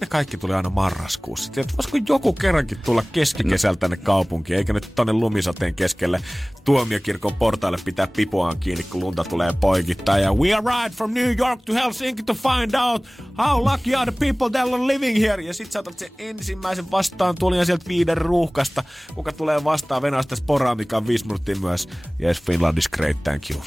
ne kaikki tuli aina marraskuussa? Tiedät, voisiko joku kerrankin tulla keskikesällä tänne kaupunkiin, eikä nyt tonne lumisateen keskelle tuomiokirkon portaille pitää pipoaan kiinni, kun lunta tulee poikittaa. Ja we arrived from New York to Helsinki to find out how lucky are the people that are living here. Ja sit sä otat sen ensimmäisen vastaan tulijan sieltä viiden ruuhkasta, kuka tulee vastaan venäläistä sporaa, mikä on viisi minuuttia myös. Yes, Finland is great, thank you.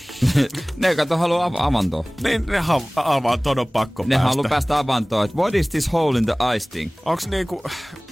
ne kato haluaa av- avantoa. niin ne ha- avaa todon pakko Ne päästä. haluaa päästä avantoon, että what is this hole in the ice thing? Onks niinku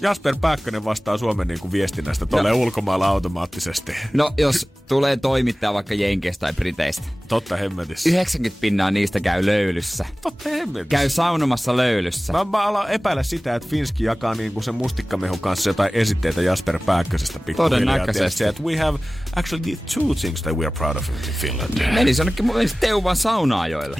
Jasper Pääkkönen vastaa Suomen niinku viestinnästä tuolle No. ulkomailla automaattisesti? No, jos tulee toimittaja vaikka Jenkeistä tai Briteistä. Totta hemmetissä. 90 pinnaa niistä käy löylyssä. Totta hemmetissä. Käy saunomassa löylyssä. Mä, mä alan epäillä sitä, että Finski jakaa niinku sen mustikkamehun kanssa jotain esitteitä Jasper Pääkkösestä pikkuhiljaa. Todennäköisesti. Että we have actually the two things that we are proud of in Finland. Menisi jonnekin menisi Teuvan saunaajoille.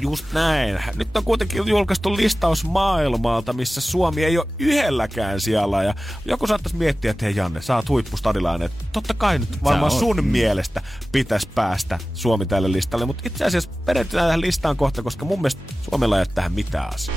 Just näin. Nyt on kuitenkin julkaistu listaus maailmalta, missä Suomi ei ole yhdelläkään siellä. Ja joku saattaisi miettiä, että hei Janne, sä oot huippustadilainen. Että Totta kai nyt varmaan sun mielestä pitäisi päästä Suomi tälle listalle. Mutta itse asiassa perehdytään tähän listaan kohta, koska mun mielestä Suomella ei ole tähän mitään asiaa.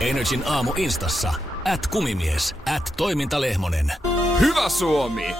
Energin aamu instassa. At kumimies. At toimintalehmonen. Hyvä Suomi!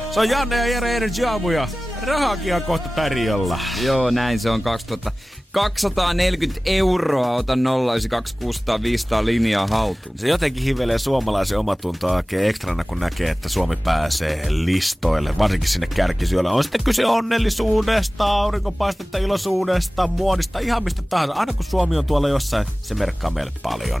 Se on Janne ja Jere Energy aamuja. Rahakin on kohta tarjolla. Joo, näin se on 2000. 240 euroa, ota 092 500 linjaa haltuun. Se jotenkin hivelee suomalaisen omatuntoa oikein ekstrana, kun näkee, että Suomi pääsee listoille, varsinkin sinne kärkisyöllä. On sitten kyse onnellisuudesta, aurinkopaistetta, iloisuudesta, muodista, ihan mistä tahansa. Aina kun Suomi on tuolla jossain, se merkkaa meille paljon.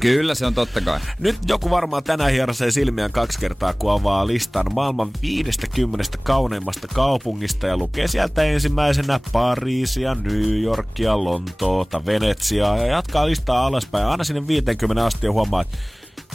Kyllä se on totta kai. Nyt joku varmaan tänään hierasee silmiään kaksi kertaa, kun avaa listan maailman 50 kauneimmasta kaupungista ja lukee sieltä ensimmäisenä Pariisia, New Yorkia, Lontoota, Venetsiaa ja jatkaa listaa alaspäin. Aina sinne 50 asti ja huomaa, että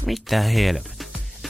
mitä helvet.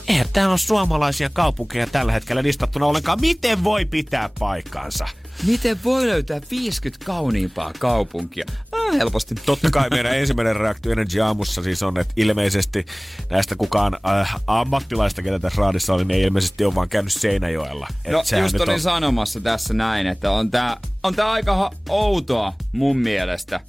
Eihän täällä ole suomalaisia kaupunkeja tällä hetkellä listattuna ollenkaan. Miten voi pitää paikkaansa? Miten voi löytää 50 kauniimpaa kaupunkia? Ah, helposti. Totta kai meidän ensimmäinen reaktio Energy aamussa siis on, että ilmeisesti näistä kukaan äh, ammattilaista, ketä tässä raadissa oli, niin ei ilmeisesti ole vaan käynyt Seinäjoella. Et No just olin on- sanomassa tässä näin, että on tää, on tää aika outoa mun mielestä,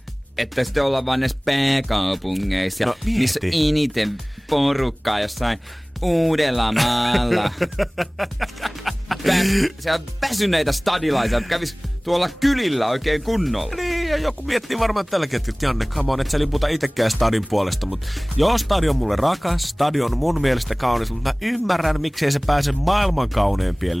että sitten ollaan vaan näissä pääkaupungeissa, No, missä on eniten porukkaa jossain Uudellamaalla. Pä- siellä väsyneitä stadilaisia, kävis tuolla kylillä oikein kunnolla. Niin, ja joku miettii varmaan tällä hetkellä, että Janne, come on, et sä liputa itekään stadin puolesta, mutta joo, stadion on mulle rakas, stadion on mun mielestä kaunis, mutta mä ymmärrän, miksei se pääse maailman kauneimpien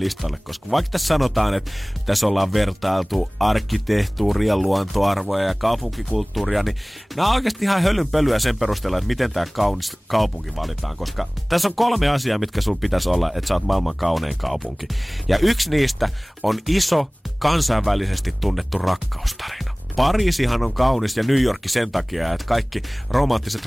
listalle, koska vaikka tässä sanotaan, että tässä ollaan vertailtu arkkitehtuuria, luontoarvoja ja kaupunkikulttuuria, niin nämä on oikeasti ihan hölynpölyä sen perusteella, että miten tämä kaunis kaupunki valitaan, koska tässä on kolme asiaa, mitkä sulla pitäisi olla, että sä oot maailman kaunein kaupunki. Ja yksi niistä on iso, kansainvälisesti tunnettu rakkaustarina. Pariisihan on kaunis ja New York sen takia, että kaikki romanttiset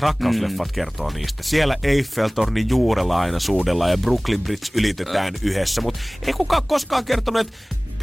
rakkausleffat mm. kertoo niistä. Siellä Eiffeltorni juurella aina suudellaan ja Brooklyn Bridge ylitetään äh. yhdessä, mutta ei kukaan koskaan kertonut, että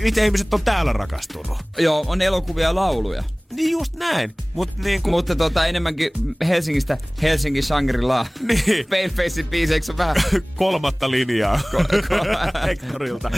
miten ihmiset on täällä rakastunut. Joo, on elokuvia ja lauluja. Niin just näin. Mut niin kun... Mutta tota, enemmänkin Helsingistä Helsingin Shangri-La. Niin. Palefacein biiseiksi on vähän... Kolmatta linjaa. Hectorilta.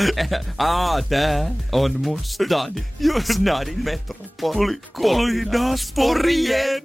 Aa, tää on mun stadi. Just. Snadi metropoli. Poli, kolinasporien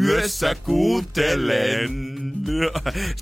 yössä kuuntelen.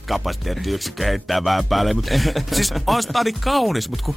Kapasiteettiyksikkö heittää vähän päälle. Mutta siis on stadi kaunis, mutta kun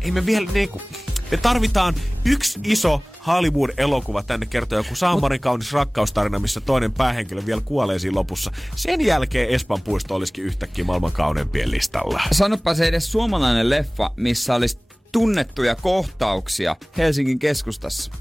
ei me vielä niinku... Me tarvitaan yksi iso Hollywood-elokuva tänne kertoo joku Saamarin kaunis rakkaustarina, missä toinen päähenkilö vielä kuolee siinä lopussa. Sen jälkeen Espan puisto olisikin yhtäkkiä maailman kauneimpien listalla. Sanopa se edes suomalainen leffa, missä olisi tunnettuja kohtauksia Helsingin keskustassa.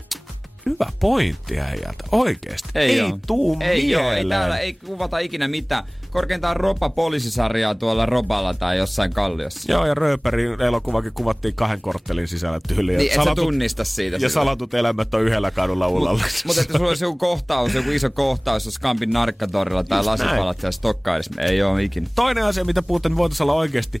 Hyvä pointti äijältä, oikeesti. Ei, ei oo. tuu ei, joo, ei täällä ei kuvata ikinä mitään. Korkeintaan Ropa poliisisarjaa tuolla Roballa tai jossain kalliossa. Joo, ja Rööperin elokuvakin kuvattiin kahden korttelin sisällä tyyliin. Niin, et sä tunnista siitä. Ja silloin. salatut elämät on yhdellä kadulla ullalla. Mutta että sulla olisi joku kohtaus, joku iso kohtaus, jos Kampin narkkatorilla tai lasipalat siellä Stokkaidessa. Ei oo ikinä. Toinen asia, mitä puhutaan, niin voitaisiin olla oikeasti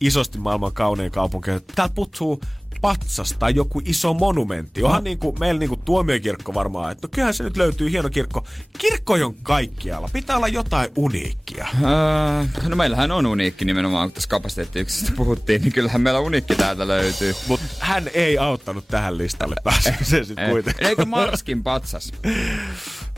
isosti maailman kaunein kaupunki. Täältä putsuu patsas tai joku iso monumentti. Onhan niin kuin, meillä niin kuin tuomiokirkko varmaan, että no kyllähän se nyt löytyy hieno kirkko. Kirkko on kaikkialla. Pitää olla jotain uniikkia. Öö, no meillähän on uniikki nimenomaan, kun tässä kapasiteettiyksestä puhuttiin, niin kyllähän meillä uniikki täältä löytyy. Mutta hän ei auttanut tähän listalle. Pääsikö se sitten Eh, kuitenkin? Eikö Marskin patsas?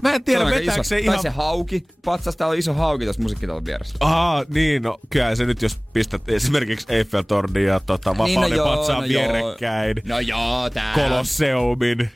Mä en tiedä, vetääkö se Tai ihan... se hauki. Patsas, täällä on iso hauki tuossa musiikkitalon vieressä. Aa, niin, no kyllä se nyt, jos pistät esimerkiksi Eiffeltornin ja tota, Vapauden Niin, no joo, patsaan no joo. vierekkäin, No joo, tää. Kolosseumin.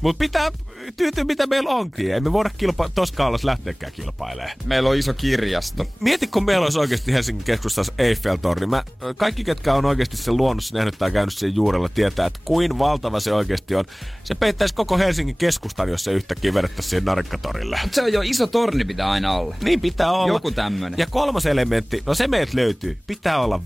Mut pitää tyytyä, mitä meillä onkin. Ei me voida kilpa- tossa skaalassa lähteäkään kilpailemaan. Meillä on iso kirjasto. Mieti, kun meillä olisi oikeasti Helsingin keskustassa Eiffeltorni. Mä, kaikki, ketkä on oikeasti sen luonnossa nähnyt tai käynyt sen juurella, tietää, että kuin valtava se oikeasti on. Se peittäisi koko Helsingin keskustan, jos se yhtäkkiä vedettäisiin siihen narkkatorille. Mut se on jo iso torni pitää aina olla. Niin pitää olla. Joku tämmönen. Ja kolmas elementti, no se meiltä löytyy, pitää olla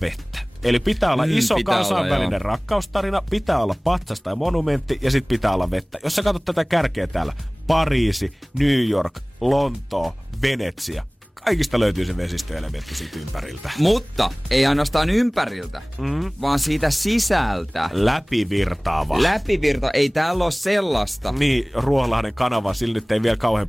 vettä. Eli pitää olla Mm, iso pitää kansainvälinen olla, joo. rakkaustarina, pitää olla patsas tai monumentti ja sitten pitää olla vettä. Jos sä katsot tätä kärkeä täällä, Pariisi, New York, Lontoo, Venetsia, kaikista löytyy se vesistöelementti siitä ympäriltä. Mutta ei ainoastaan ympäriltä, mm. vaan siitä sisältä. Läpivirtaava. Läpivirta, ei täällä ole sellaista. niin, Ruoholahden kanava, sillä nyt ei vielä kauhean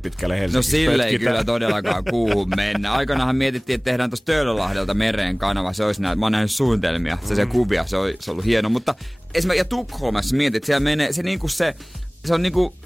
pitkälle No Helsingissä sille ei kyllä todellakaan kuuhun mennä. Aikanaanhan mietittiin, että tehdään tuosta Töölönlahdelta mereen kanava. Se olisi näin, mä oon nähnyt suunnitelmia, se, se kuvia, se, oli, se on ollut hieno. Mutta esimerkiksi ja Tukholmassa mietit, että siellä menee, se niinku se, se on niinku,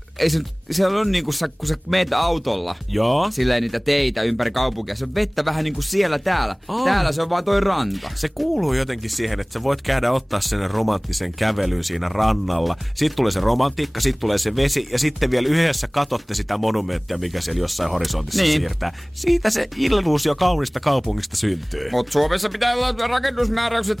ei se, nyt- siellä on niinku, sä, kun sä meet autolla, Joo. silleen niitä teitä ympäri kaupunkia, se on vettä vähän niinku siellä täällä. Aa. Täällä se on vaan toi ranta. Se kuuluu jotenkin siihen, että sä voit käydä ottaa sen romanttisen kävelyn siinä rannalla. Sitten tulee se romantiikka, sitten tulee se vesi ja sitten vielä yhdessä katsotte sitä monumenttia, mikä siellä jossain horisontissa Niin. siirtää. Siitä se illuusio kaunista kaupungista syntyy. Mutta Suomessa pitää olla rakennusmääräykset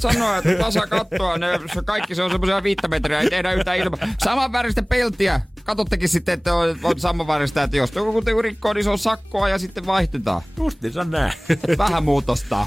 sanoa, että tasa kattoa, ne, se kaikki se on semmoisia viittä metriä, ei tehdä yhtään ilmaa. Saman väristä peltiä. Katottekin sitten, että on, on saman väristä, että jos joku joku rikkoo, niin se on sakkoa ja sitten vaihdetaan. Just se on näin. Vähän muutosta.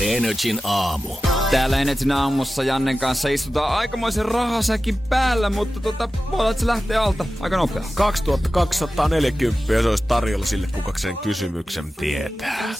Energin aamu. Täällä Energin aamussa Jannen kanssa istutaan aikamoisen rahasäkin päällä, mutta tota, voi olla, että se lähtee alta aika nopea. 2240 ja se olisi tarjolla sille, kuka sen kysymyksen tietää.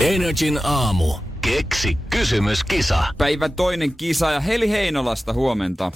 Energin aamu. Keksi kysymyskisa. Päivän toinen kisa ja Heli Heinolasta huomenta.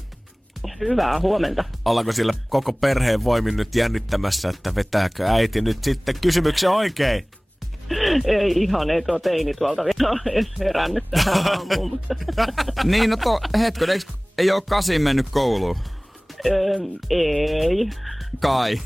Hyvää huomenta. Ollaanko siellä koko perheen voimin nyt jännittämässä, että vetääkö äiti nyt sitten kysymyksen oikein? Ei ihan, ei tuo teini tuolta vielä edes herännyt tähän aamuun, mutta Niin, no to, hetkö, eikö, ei ole kasin mennyt kouluun? öö, ei. Kai.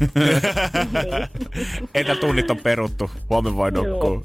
Etätunnit on peruttu. Huomenna voi nukkua.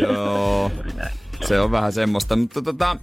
Joo. Se on vähän semmoista, mutta tota,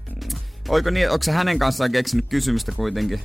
oiko niin, onko se hänen kanssaan keksinyt kysymystä kuitenkin?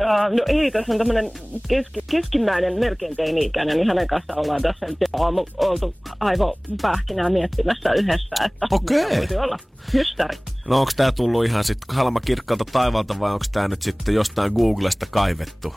Uh, no ei, tässä on tämmöinen keski, keskimmäinen, melkein teini-ikäinen, niin hänen kanssa ollaan tässä nyt jo aamu oltu aivopähkinää miettimässä yhdessä, että Okei. voisi olla hystäri. No onko tää tullut ihan sit halma kirkkaalta taivalta vai onko tää nyt sitten jostain Googlesta kaivettu?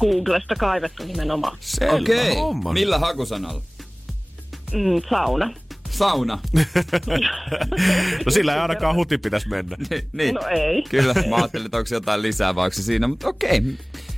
Googlesta kaivettu nimenomaan. Selvä homma. Millä hakusanalla? Mm, sauna. Sauna. No sillä ei ainakaan huti pitäisi mennä. Ni- niin. No ei. Kyllä, mä ajattelin, että onko jotain lisää vai onko se siinä, mutta okei.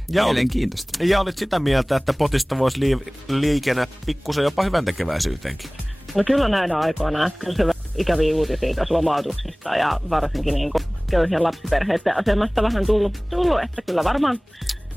Ja olit, Mielenkiintoista. ja olit sitä mieltä, että potista voisi lii- liikennä pikkusen jopa hyvän tekeväisyyteenkin. No kyllä näinä aikoina, että kyllä se ikäviä uutisia tuossa lomautuksista ja varsinkin niin kuin köyhien lapsiperheiden asemasta vähän tullut, tullut, että kyllä varmaan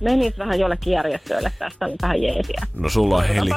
menisi vähän jollekin järjestöille tästä niin vähän jeesiä. No sulla on heli.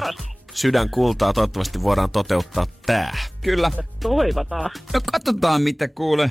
Sydän kultaa, toivottavasti voidaan toteuttaa tää. Kyllä. Toivotaan. No katsotaan, mitä kuule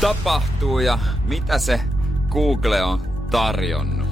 tapahtuu ja mitä se Google on tarjonnut.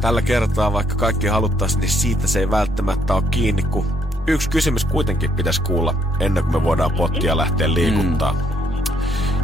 Tällä kertaa, vaikka kaikki haluttaisiin, niin siitä se ei välttämättä ole kiinni, kun yksi kysymys kuitenkin pitäisi kuulla ennen kuin me voidaan pottia lähteä liikuttaa. Mm.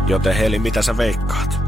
Joten Heli, mitä sä veikkaat?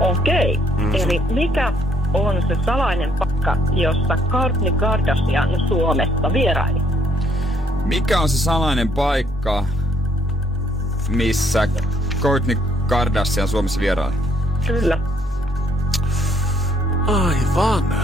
Okei. Mm. Eli mikä on se salainen paikka, jossa Kourtney Kardashian Suomesta vieraili? Mikä on se salainen paikka, missä Kourtney Kardashian Suomessa vieraili? Kyllä. Aivan.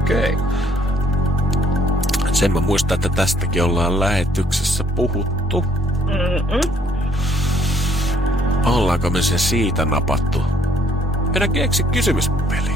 Okei. Okay. Sen mä muistan, että tästäkin ollaan lähetyksessä puhuttu. Mm-mm. Ollaanko me se siitä napattu? Enää keksi kysymyspeli.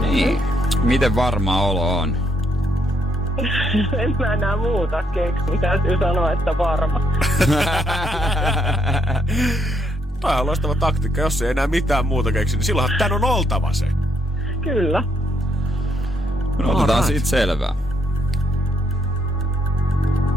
Niin. Miten varma olo on? en mä enää muuta keksi. Täytyy sanoa, että varma. Tämä on loistava taktiikka. Jos ei enää mitään muuta keksi, niin silloinhan tän on oltava se. Kyllä. No, otetaan Alright. siitä selvää.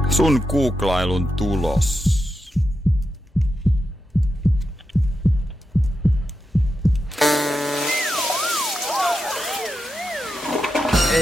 Sun googlailun tulos.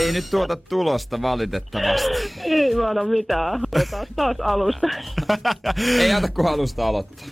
Ei nyt tuota tulosta valitettavasti. Ei vaan mitään. Otetaan taas alusta. Ei auta kun alusta aloittaa.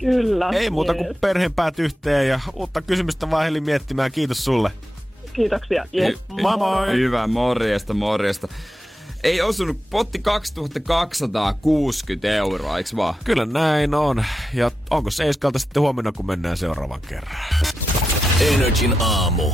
Kyllä. Ei muuta kuin Jees. perheenpäät yhteen ja uutta kysymystä vaan Heli miettimään. Kiitos sulle. Kiitoksia. Yes. Moi moi! Hyvä, morjesta, morjesta. Ei osunut potti 2260 euroa, eiks vaan? Kyllä näin on. Ja onko Seiskalta sitten huomenna, kun mennään seuraavan kerran? Energin aamu.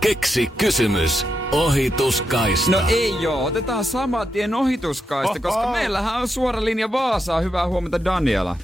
Keksi kysymys. Ohituskaista. No ei joo, otetaan saman tien ohituskaista, koska Oho. meillähän on suora linja Vaasaa. Hyvää huomenta Daniela.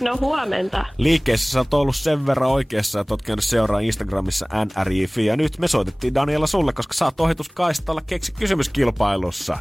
No huomenta. Liikkeessä sä oot ollut sen verran oikeassa, että oot käynyt seuraa Instagramissa NRIFI. Ja nyt me soitettiin Daniela sulle, koska sä oot ohituskaistalla keksi kysymyskilpailussa.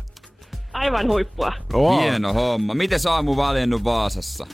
Aivan huippua. Oh. Hieno homma. Miten aamu valjennut Vaasassa?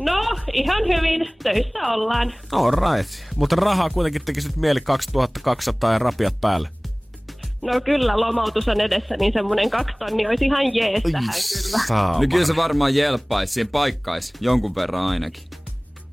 No, ihan hyvin. Töissä ollaan. All right. Mutta rahaa kuitenkin tekisit mieli 2200 ja rapiat päälle. No kyllä, lomautus on edessä, niin semmonen kaksi tonni olisi ihan jees tähän kyllä. Saama. No kyllä se varmaan jelppaisi, siihen paikkaisi jonkun verran ainakin.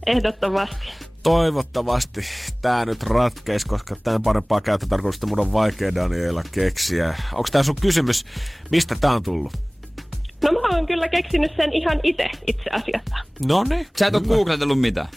Ehdottomasti. Toivottavasti tää nyt ratkeis, koska tämän parempaa käyttötarkoitusta mun on vaikea Daniela keksiä. Onko tää sun kysymys, mistä tää on tullut? No mä oon kyllä keksinyt sen ihan itse itse asiassa. No niin. Sä et ole googletellut mitään.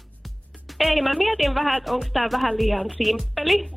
Ei, mä mietin vähän, että onko tää vähän liian simppeli.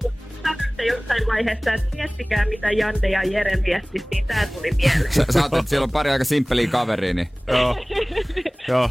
Sanoitte jossain vaiheessa, että miettikää mitä Jante ja Jere miettis, niin tää tuli mieleen. Sä, sä ajattelet, että siellä on pari aika simppeliä kaveria, niin... Joo. Joo.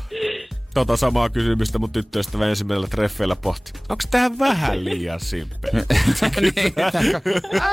Tota samaa kysymystä mun tyttöystävä ensimmäisellä treffeillä pohti. Onko tää vähän liian simppeli? niin aika,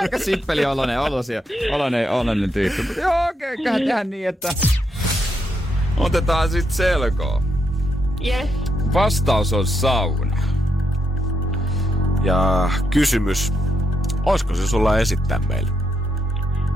aika simppeli oloinen, olosia, oloinen, oloinen tyyppi. Mutta joo, okei, okay, tehdä niin, että... Otetaan sit selkoa. Yes. Vastaus on sauna. Ja kysymys, oisko se sulla esittää meille?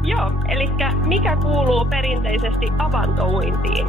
Joo, eli mikä kuuluu perinteisesti avantouintiin?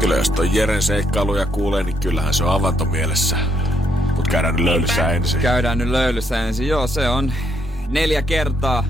Kyllä jos toi Jeren seikkailuja kuulee, niin kyllähän se on avantomielessä. Mut käydään nyt löylyssä ensin. Käydään nyt löylyssä ensin. Joo, se on neljä kertaa.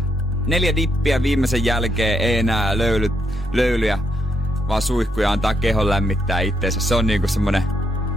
Neljä dippiä viimeisen jälkeen ei enää löyly, löylyjä, vaan suihkuja antaa kehon lämmittää itteensä. Se on niinku semmonen,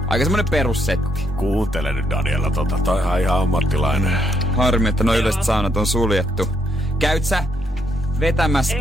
aika semmonen perussetti. Kuuntele nyt Daniela tota, toi on ihan ammattilainen. Harmi, että nuo yleiset saunat on suljettu. Käyt sä vetämässä.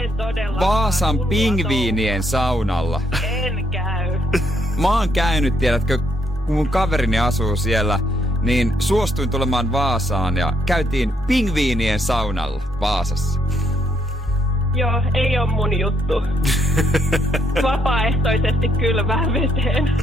Vaasan pingviinien saunalla? En käy. Mä oon käynyt, tiedätkö, kun mun kaverini asuu siellä, niin suostuin tulemaan Vaasaan ja käytiin pingviinien saunalla Vaasassa. Joo, ei ole mun juttu. Vapaaehtoisesti kylmään veteen.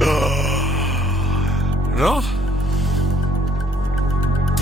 No,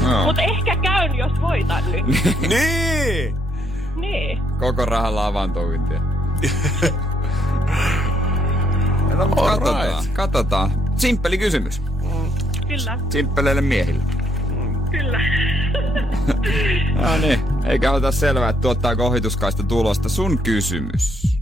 Joo. Mutta ehkä käyn, jos voitan nyt. niin! Niin. Koko rahalla avantouintia. no, katsotaan, right. katsotaan. Simppeli kysymys. Kyllä, Simppeleille miehille. kyllä. No niin, eikä ota selvää, että tuottaako ohituskaista tulosta. Sun kysymys.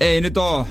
Ei nyt oo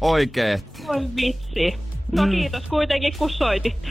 oikeet. Voi vitsi. No kiitos kuitenkin, kun soititte.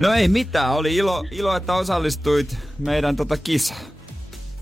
No ei mitään, oli ilo, ilo että osallistuit meidän tota kisaan.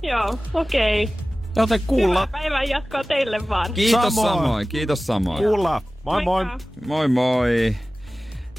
Joo, okei. Okay. Joten Hyvää kuulla, päivän jatkoa teille vaan. Kiitos Samoin. samoin, kiitos samoin. kuulla. Moi moi. Moikka. Moi moi.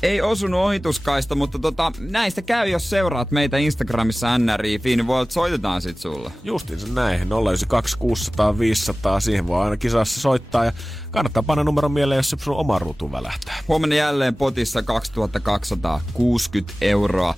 Ei osunut ohituskaista, mutta tota, näistä käy, jos seuraat meitä Instagramissa NRI, niin voi että soitetaan sit sulle. Justiinsa näin. 092 600 500. Siihen voi aina kisassa soittaa. Ja kannattaa panna numero mieleen, jos se sun oma ruutu välähtää. Huomenna jälleen potissa 2260 euroa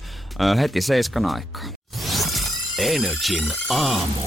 heti seiskan aikaa. Energin aamu.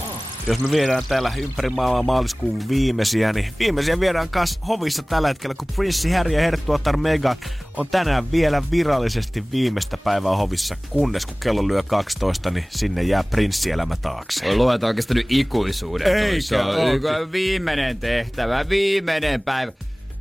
Jos me viedään täällä ympäri maailmaa maaliskuun viimeisiä, niin viimeisiä viedään kas hovissa tällä hetkellä, kun Prinssi Harry ja Herttuatar Mega on tänään vielä virallisesti viimeistä päivää hovissa, kunnes kun kello lyö 12, niin sinne jää prinssielämä taakse. Voi lueta oikeastaan nyt ikuisuuden. Eikä Se on viimeinen tehtävä, viimeinen päivä.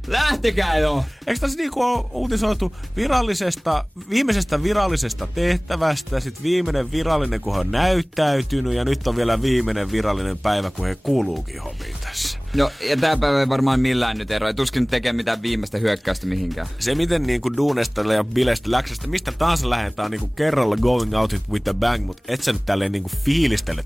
Lähtekää jo! Eikö tässä niinku ole uutisoitu virallisesta, viimeisestä virallisesta tehtävästä, sitten viimeinen virallinen, kun he on näyttäytynyt, ja nyt on vielä viimeinen virallinen päivä, kun he kuuluukin hoviin tässä. No, ja tää päivä ei varmaan millään nyt ero. Ei tuskin nyt tekee mitään viimeistä hyökkäystä mihinkään. Se, miten niinku duunesta ja bileistä, läksästä, mistä tahansa lähdetään niinku kerralla going out it with a bang, mutta et sä nyt tälleen niinku fiilistele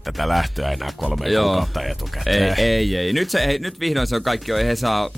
tätä lähtöä enää kolme Joo. kuukautta Ei, etukäteen. ei, ei. Nyt, se, ei, nyt vihdoin se on kaikki jo. Ei he saa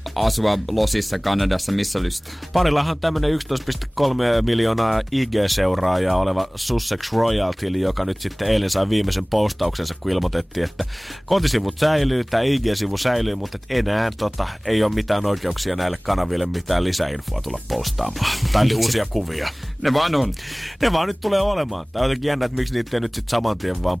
asua Losissa, Kanadassa, missä lystää. Parillahan tämmönen 11,3 miljoonaa IG-seuraajaa oleva Sussex Royalty, joka nyt sitten eilen sai viimeisen postauksensa, kun ilmoitettiin, että kotisivut säilyy, tämä IG-sivu säilyy, mutta et enää tota, ei ole mitään oikeuksia näille kanaville mitään lisäinfoa tulla postaamaan. tai uusia kuvia. Ne vaan on. Ne vaan nyt tulee olemaan. Tämä on jotenkin jännä, että miksi niitä ei nyt sitten saman tien vaan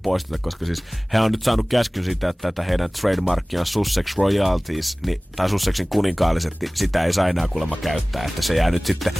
poisteta, koska siis he on nyt saanut käskyn siitä, että tätä heidän trademarkia Sussex Royalties, niin, tai Sussexin kuninkaalliset, niin sitä ei saa enää kuulemma käyttää, että se jää nyt sitten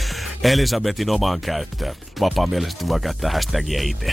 Elisabetin omaan käyttöön. Vapaamielisesti voi käyttää hashtagia itse.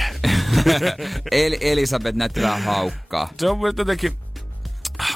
El- Elisabeth näytti vähän haukkaa. Se on jotenkin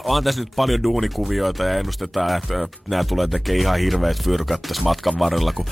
on tässä nyt paljon duunikuvioita ja ennustetaan, että nämä tulee tekemään ihan hirveät fyrkat tässä matkan varrella, kun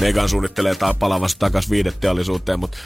Megan suunnittelee ta- palavansa takaisin viideteollisuuteen, mutta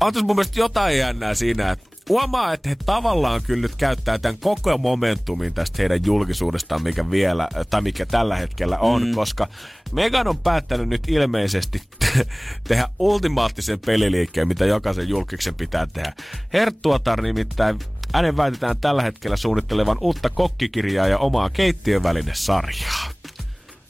on tässä mun mielestä jotain jännää siinä, että huomaa, että he tavallaan kyllä nyt käyttää tämän koko momentumin tästä heidän julkisuudestaan, mikä vielä, tai mikä tällä hetkellä on, mm. koska Megan on päättänyt nyt ilmeisesti tehdä ultimaattisen peliliikkeen, mitä jokaisen julkiksen pitää tehdä. Herttuatar nimittäin hänen väitetään tällä hetkellä suunnittelevan uutta kokkikirjaa ja omaa keittiövälinesarjaa.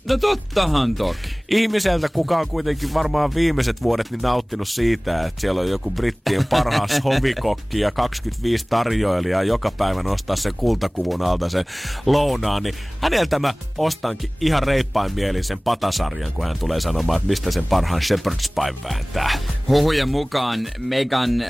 No tottahan toki. Ihmiseltä, kuka on kuitenkin varmaan viimeiset vuodet niin nauttinut siitä, että siellä on joku brittien parhaas hovikokki ja 25 tarjoilijaa joka päivä nostaa sen kultakuvun alta sen lounaan, niin häneltä mä ostankin ihan reippain mielin sen patasarjan, kun hän tulee sanomaan, että mistä sen parhaan shepherd's pie vääntää. Huhujen mukaan Megan äh,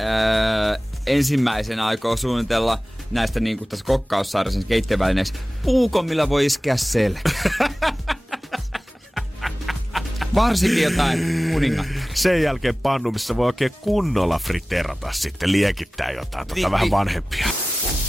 ensimmäisenä aikoo suunnitella näistä niin kuin tässä kokkaussarjassa keittiövälineeksi puukon, millä voi iskeä selkä. Varsinkin jotain kuningat. Sen jälkeen pannu, missä voi oikein kunnolla friterata sitten, liekittää jotain, tota Niin, vähän niin. vanhempia.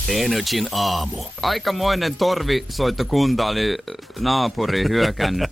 Energin aamu. Aikamoinen torvisoittokunta oli naapuri hyökännyt.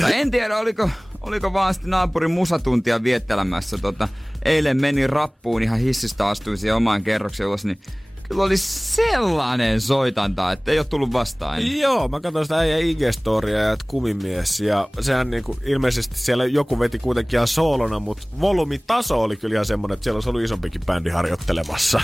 tai en tiedä, oliko, oliko vaan sitten naapurin musatuntia viettelemässä. Tota, eilen meni rappuun ihan hissistä astuin siihen omaan kerroksen ulos, niin kyllä oli sellainen soitanta, että ei ole tullut vastaan. Joo, mä katsoin sitä äijä IG-storia ja kumimies. Ja sehän niinku, ilmeisesti siellä joku veti kuitenkin ihan soolona, mutta volyymitaso oli kyllä ihan semmonen, että siellä olisi ollut isompikin bändi harjoittelemassa.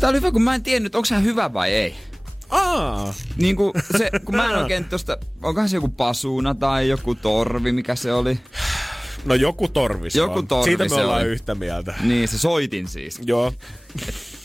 Tää oli hyvä, kun mä en tiennyt, onko hän hyvä vai ei. Aa, Niin kuin se, kun mä en oikein tosta, onkohan se joku pasuuna tai joku torvi, mikä se oli? no joku torvi se Joku on. torvi Siitä me ollaan oli. yhtä mieltä. Niin, se soitin siis. Joo.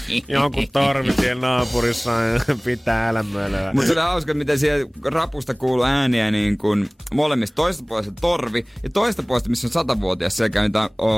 Joku torvi siellä naapurissa pitää älämöllä. Mutta se oli hauska, miten siellä rapusta kuuluu ääniä niin kuin molemmista. Toista puolesta torvi ja toista puolesta, missä on satavuotias, siellä käy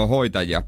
hoitajia.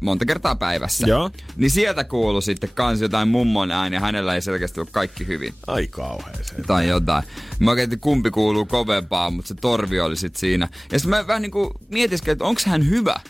monta kertaa päivässä. Joo. Niin sieltä kuului sitten kans jotain mummon ääni ja hänellä ei selkeästi ollut kaikki hyvin. Ai kauheeseen. Tai jotain. Mä oikein, että kumpi kuuluu kovempaa, mutta se torvi oli sit siinä. Ja sitten mä vähän niinku mietiskelin, että onko hän hyvä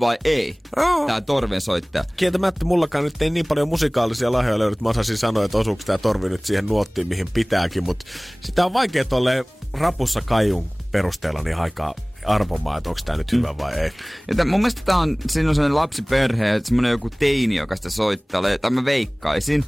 vai ei, Joo. tää torven soittaja. Kieltämättä mullakaan nyt ei niin paljon musikaalisia lahjoja löydy, että mä osaisin sanoa, että osuuko tämä torvi nyt siihen nuottiin, mihin pitääkin, mutta sitä on vaikea tolleen rapussa kaiun perusteella niin aika arvomaan, että onko tämä nyt hyvä vai ei. Ja tämän, mun mielestä tää on, siinä on sellainen lapsiperhe ja semmonen joku teini, joka sitä soittaa, tai mä veikkaisin.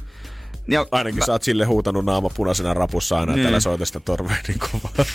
Ja Ainakin mä, sä oot sille huutanut naama punaisena rapussa aina, Niin. että soita sitä torvea niin kovaa.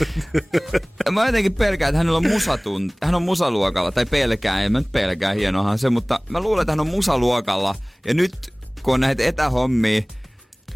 mä jotenkin pelkään, että hänellä on musatun, hän on musaluokalla, tai pelkään, en mä nyt pelkää, hienohan se, mutta mä luulen, että hän on musaluokalla, ja nyt kun on näitä etähommia,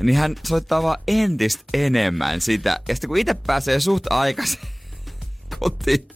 niin hän soittaa vaan entistä enemmän sitä. Ja sitten kun itse pääsee suht aikaisin kotiin,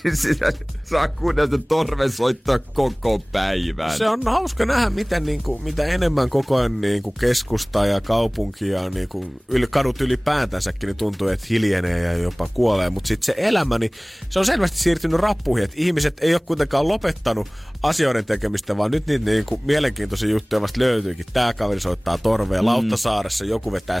niin sitä saa kuunnella torven soittaa koko päivän. Se on hauska nähdä, miten niin kuin, mitä enemmän koko ajan niin kuin keskusta ja kaupunkia, niin kuin, yli, kadut ylipäätänsäkin, niin tuntuu, että hiljenee ja jopa kuolee. Mutta sitten se elämä, niin se on selvästi siirtynyt rappuihin. Että ihmiset ei ole kuitenkaan lopettanut asioiden tekemistä, vaan nyt niitä niin kuin, mielenkiintoisia juttuja vasta löytyykin. Tämä kaveri soittaa torvea. Mm. Lauttasaaressa joku vetää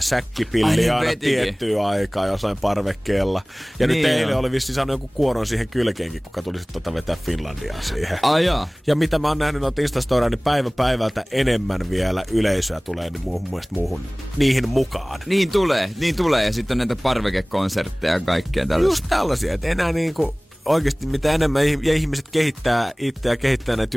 säkkipilliä niin, aina vetikin. tiettyä aikaa jossain parvekkeella. Ja Niin nyt eilen oli vissi saanut joku kuoron siihen kylkeenkin, kuka tuli sitten tota vetää Finlandiaa siihen. Ai jaa. Ja mitä mä oon nähnyt noita Instastoria, niin päivä päivältä enemmän vielä yleisöä tulee niin muuhun, mun mielestä muuhun, niihin mukaan. Niin tulee, niin tulee. Ja sitten on näitä parvekekonsertteja ja kaikkea tällaista. Just tällaisia, että enää niinku oikeasti mitä enemmän ihmiset kehittää itseä ja kehittää näitä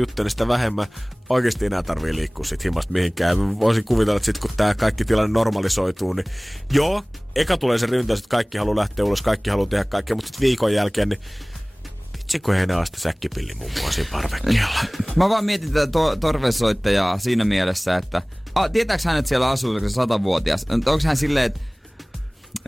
juttuja, niin sitä vähemmän oikeasti enää tarvii liikkua sit himasta mihinkään. Mä voisin kuvitella, että sit kun tämä kaikki tilanne normalisoituu, niin joo, eka tulee se ryntäys, että kaikki haluaa lähteä ulos, kaikki haluaa tehdä kaikkea, mutta sitten viikon jälkeen, niin vitsi kun ei enää ole sitä säkkipilli muun muassa siinä parvekkeella. Mä vaan mietin tätä to- torvesoittajaa siinä mielessä, että ah, tietääks hän, että siellä asuu joku satavuotias? Onko hän silleen, että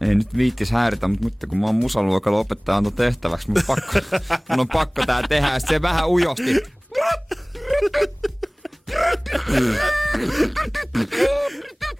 ei nyt viittis häiritä, mutta nyt kun mä oon musaluokalla opettaja antoi tehtäväksi, mun, pakko, mun on pakko tää tehdä. Ja se vähän ujosti.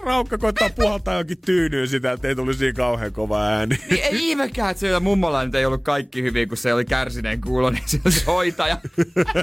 Raukka koittaa puhaltaa jokin tyynyyn sitä, että ei tulisi niin kauhean kova ääni. Niin ei ihmekään, että siellä mummolla nyt ei ollut kaikki hyvin, kun se oli kärsineen kuulo, niin se oli se hoitaja.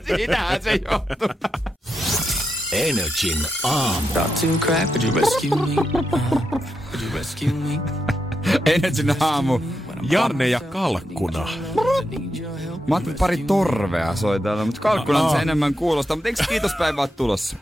Siinähän se johtui. Energin aamu. Energin aamu. Janne ja Kalkkuna. Mä ajattelin, pari torvea soi täällä, mutta kalkkulan se enemmän kuulostaa. Mutta eikö kiitospäivä ole tulossa?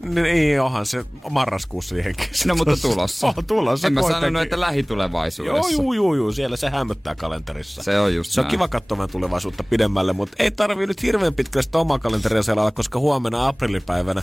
Niin, onhan se marraskuussa siihenkin. No mutta tulossa. On tulossa. En mä sanonut, että lähitulevaisuudessa. Joo, juu, juu, juu, siellä se hämöttää kalenterissa. Se on just Se on näin. kiva katsomaan tulevaisuutta pidemmälle, mutta ei tarvii nyt hirveän pitkälle sitä omaa kalenteria selata, koska huomenna aprillipäivänä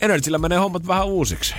Energyllä menee hommat vähän uusiksi.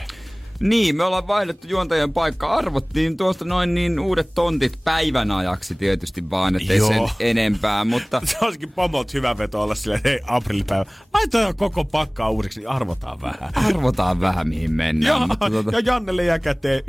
Niin, me ollaan vaihdettu juontajien paikka. Arvottiin tuosta noin niin uudet tontit päivän ajaksi tietysti vaan, ettei Joo. sen enempää. Mutta Se olisikin pomolta hyvä veto olla silleen, hei aprillipäivä, laitetaan koko pakkaa uusiksi, niin arvotaan vähän. arvotaan vähän mihin mennään. Ja, mutta tuota, ja Jannelle jää käteen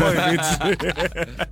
voi vitsi.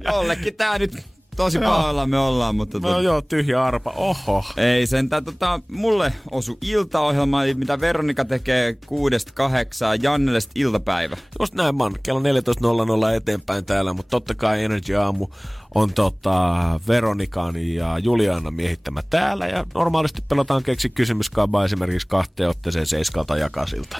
jollekin tää nyt tosi pahalla me ollaan, mutta no tuota, joo, tyhjä arpa, oho. ei sentään. Tota, mulle osu iltaohjelma, eli mitä Veronika tekee kuudesta kahdeksaan, Jannelle iltapäivä. Just näin, man. Kello 14.00 eteenpäin täällä, mutta totta kai Energy Aamu on tota Veronikan ja Juliana miehittämä täällä. Ja normaalisti pelataan keksi kysymyskaabaa esimerkiksi kahteen otteeseen seiskalta jakasilta.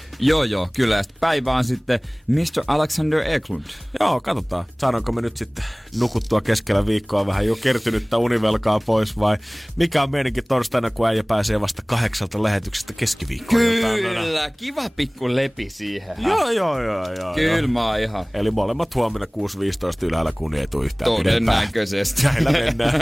Joo, joo, kyllä. Ja sit päivä on sitten Mr. Alexander Eklund. Joo, katsotaan. Saadaanko me nyt sitten nukuttua keskellä viikkoa vähän jo kertynyttä univelkaa pois vai mikä on meininkin torstaina, kun äijä pääsee vasta kahdeksalta lähetyksestä keskiviikkoon. Kyllä, kiva pikku lepi siihen. Joo, joo, joo, joo. Kyllä joo. mä oon ihan Eli molemmat huomenna 6.15 ylhäällä, kun ei tule yhtään todennäköisesti. Näillä mennään.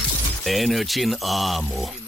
Energin aamu.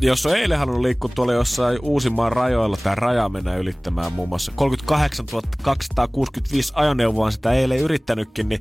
Jos on eilen halunnut liikkua tuolla jossain Uusimaan rajoilla tai rajaa mennä ylittämään muun muassa 38 265 ajoneuvoa on sitä eilen yrittänytkin, niin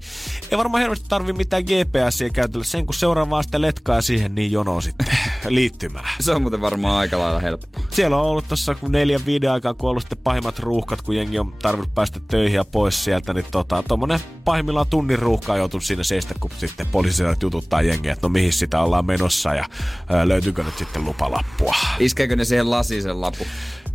ei varmaan hirveästi tarvi mitään GPSiä käytellä. Sen kun seuraa vaan sitä letkaa siihen, niin jono sitten liittymään. Se on muuten varmaan aika lailla helppo. Siellä on ollut tuossa kun neljän viiden aikaa, kun on ollut sitten pahimmat ruuhkat, kun jengi on tarvinnut päästä töihin ja pois sieltä, niin tota, tommonen pahimmillaan tunnin ruuhka on joutunut siinä seistä, kun sitten poliisirat jututtaa jengiä, että no mihin sitä ollaan menossa ja ää, löytyykö nyt sitten lupalappua. Iskeekö ne siihen lasiin sen lapun?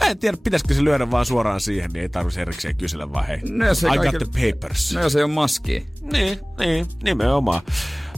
Mä en tiedä, pitäisikö se lyödä vaan suoraan siihen, niin ei tarvitsisi erikseen kysellä vaan hei. No jos I kaikilla- got the papers. No jos ei ole maskia. Niin, niin, nimenomaan.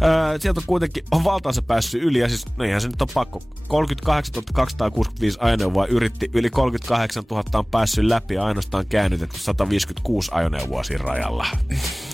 Öö, sieltä on kuitenkin on valtaansa päässyt yli, ja siis no eihän se nyt on pakko. 38 265 ajoneuvoa yritti, yli 38 000 on päässyt läpi ja ainoastaan käännytetty 156 ajoneuvoa siinä rajalla.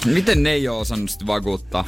Miten ne ei ole osannut sit vakuuttaa?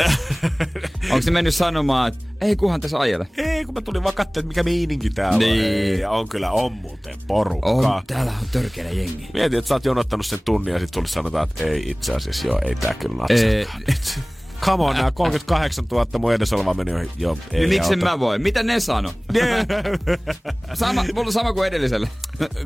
Onko se mennyt sanomaan, että ei kuhan tässä ajele? Ei, kun mä tulin vaan että mikä meininki täällä Niin. on. Ei, ja on kyllä, on muuten porukka. On, täällä on törkeä jengi. Mietin, että sä oot jonottanut sen tunnin ja sitten sulle sanotaan, että ei itse asiassa joo, ei tää kyllä Ei. natsaa. Come on, nämä 38 000 mun edessä oleva meni ohi. Joo, ei Niin miksi mä voi? Mitä ne sano? Sama, mulla on sama kuin edelliselle.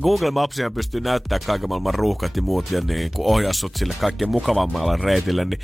Google Mapsia pystyy näyttämään kaiken maailman ruuhkat ja muut ja niin kuin ohjaa sut sille kaikkein mukavammalle reitille, niin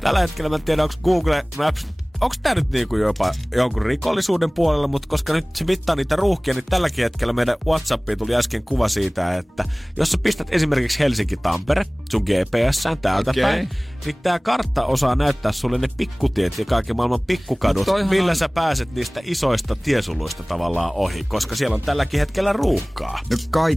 tällä hetkellä mä en tiedä, onko Google Maps Onko tämä nyt niinku jopa jonkun rikollisuuden puolella, mutta koska nyt se mittaa niitä ruuhkia, niin tälläkin hetkellä meidän Whatsappiin tuli äsken kuva siitä, että jos sä pistät esimerkiksi Helsinki-Tampere sun GPSään täältä Okei. päin, niin tämä kartta osaa näyttää sulle ne pikkutiet ja kaiken maailman pikkukadut, millä on- sä pääset niistä isoista tiesuluista tavallaan ohi, koska siellä on tälläkin hetkellä ruuhkaa. No kai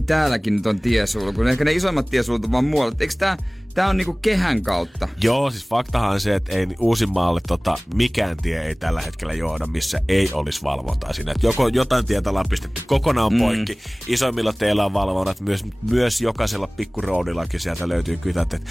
täälläkin nyt on tiesulku. Ehkä ne isoimmat tiesulut on vaan muualla. Eikö tää, tää on niinku kehän kautta? Joo, siis faktahan on se, että ei Uusimaalle tota, mikään tie ei tällä hetkellä johda, missä ei olisi valvontaa siinä. Et joko jotain tietä ollaan pistetty kokonaan mm. poikki, isoimmilla teillä on valvonnat, myös, myös jokaisella pikkuroodillakin sieltä löytyy kytät, että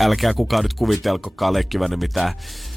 älkää kukaan nyt kuvitelkokaan leikkivänne mitään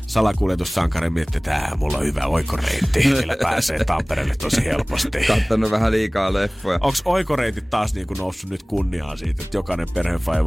salakuljetussankari miettii, että "Ää, mulla on hyvä oikoreitti, sillä pääsee Tampereelle tosi helposti. Kattanut vähän liikaa leffoja. Onko oikoreitit taas niinku noussut nyt kunniaan siitä, että jokainen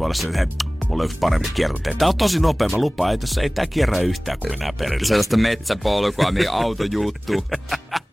olla sillä, että hei, mulla on yksi parempi kiertotie. Tää on tosi nopea, mä lupaan, ei, tässä, ei tää kierrä yhtään, kun mennään perille. Sellaista metsäpolkua, mihin auto juuttuu.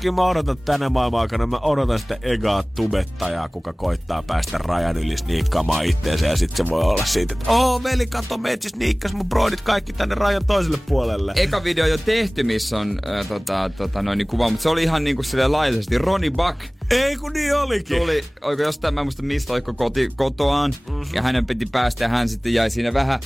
Kyllä mä odotan tänä maailman aikana, mä odotan sitä egaa tubettajaa, kuka koittaa päästä rajan yli sniikkaamaan itteensä ja sitten se voi olla siitä, että oo veli, kato meitsi sniikkas mun broidit kaikki tänne rajan toiselle puolelle. Eka video jo tehty, missä on äh, tota, tota, noin, niin kuva, mutta se oli ihan niinku silleen laillisesti. Ronnie Buck Ei kun niin olikin. tuli, oiko jostain, mä en muista mistä, oliko koti, kotoaan, mm-hmm. ja hänen piti päästä, ja hän sitten jäi siinä vähän,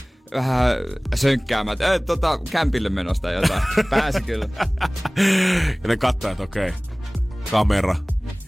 vähän sönkkäämään, että "Ei, tota, kämpille menosta tai jotain. Pääsi kyllä. Ja ne katsoo, että okei, kamera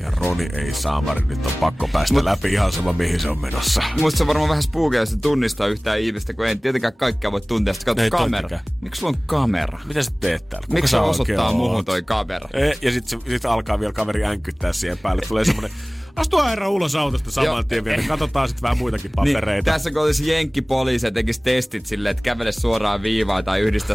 ja Roni ei saamari, nyt on pakko päästä Mut, läpi ihan sama mihin se on menossa. Musta se on varmaan vähän spookia, jos tunnistaa yhtään ihmistä, kun ei tietenkään kaikkea voi tuntea. Sitten katsoo kamera. Miksi sulla on kamera? Mitä sä teet täällä? Kuka Miksi sä se osoittaa muuhun toi kamera? E, ja sitten sit alkaa vielä kaveri änkyttää siihen päälle. Tulee semmonen, astua herra ulos autosta saman tien vielä. Katsotaan sitten vähän muitakin Niin, papereita. tässä kun olisi jenkkipoliisi ja tekisi testit silleen, että kävele suoraan viivaan tai yhdistä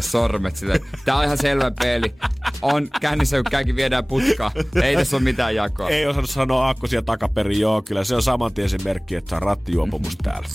sormet silleen, että tää on ihan selvä peli. On kännissä, kun käykin viedään putkaa. Ei tässä ole mitään jakoa. Ei osannut sanoa akkusia takaperin, joo, kyllä se on saman tien se merkki, että on rattijuopumus täällä.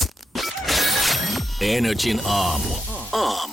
Energin aamu.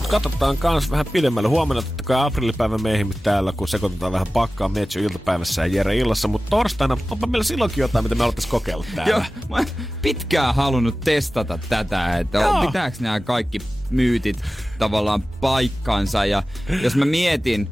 Katsotaan kans vähän pidemmälle. Huomenna totta kai aprillipäivä meihin täällä, kun sekoitetaan vähän pakkaa Metso iltapäivässä ja Jere illassa. Mutta torstaina onpa meillä silloinkin jotain, mitä me alettaisiin kokeilla täällä. Joo, mä oon pitkään halunnut testata tätä, että Joo. on, pitääkö nämä kaikki myytit tavallaan paikkansa. Ja jos mä mietin,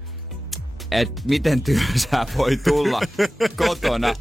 että miten tylsää voi tulla kotona,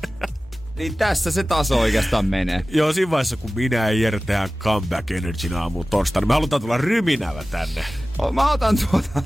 niin tässä se taso oikeastaan menee. Joo, siinä vaiheessa, kun minä ja Jere tehdään Comeback Energyn aamuun torstaina, me halutaan tulla ryminällä tänne. Mä otan tuota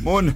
mun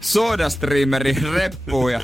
sodastreamerin reppuun ja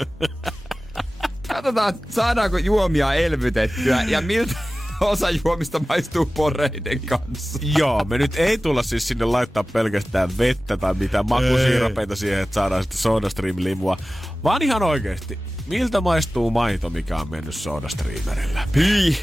katsotaan, saadaanko juomia elvytettyä ja miltä osa juomista maistuu poreiden kanssa. Joo, me nyt ei tulla siis sinne laittaa pelkästään vettä tai mitään makusiirapeita siihen, että saadaan sitten SodaStream-limua, vaan ihan oikeesti, miltä maistuu maito, mikä on mennyt SodaStreamerillä? Hyi,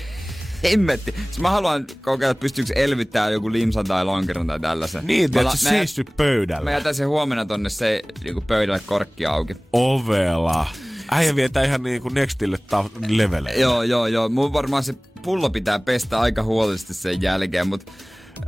hemmetti. Siis mä haluan kokeilla, että pystyykö elvyttämään joku limsan tai lonkeron tai tällaisen. Niin, mä, että la- se mä, pöydällä. mä jätän sen huomenna tonne se niinku pöydälle korkki auki. Ovela. Äijä vietää ihan niinku nextille ta- leveleille. Joo, joo, joo. Mun varmaan se pullo pitää pestä aika huolellisesti sen jälkeen, mutta...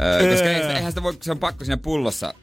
Öö, koska eihän sitä, eihän sitä voi, se on pakko siinä pullossa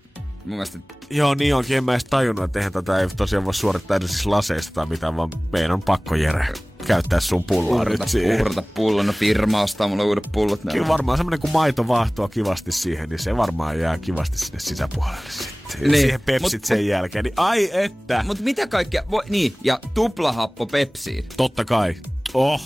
mun mielestä Joo, niin onkin. En mä edes tajunnut, että eihän tätä ei tosiaan voi suorittaa edes siis laseista tai mitään, vaan meidän on pakko, Jere, käyttää sun pulloa uhrata, nyt siihen. uhrata pullon. No firma ostaa mulle uudet pullot. Kyllä varmaan semmonen, kun maito vahtoa kivasti siihen, niin se varmaan jää kivasti sinne sisäpuolelle sitten. Niin. Niin. Siihen pepsit Mut- sen jälkeen. Niin ai että. Mut mitä kaikkea... Voi, niin, ja tuplahappo Pepsiin. Totta kai. Oh.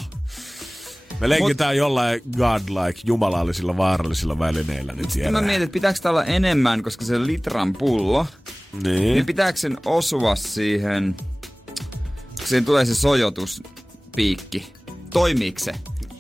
Me lenkitään jollain godlike, jumalallisilla, vaarallisilla välineillä nyt Sitten mä mietin, että pitääkö tää olla enemmän, koska se litran pullo, Niin. niin pitääkö sen osua siihen, kun siihen tulee se sojotuspiikki. Toimiiko se?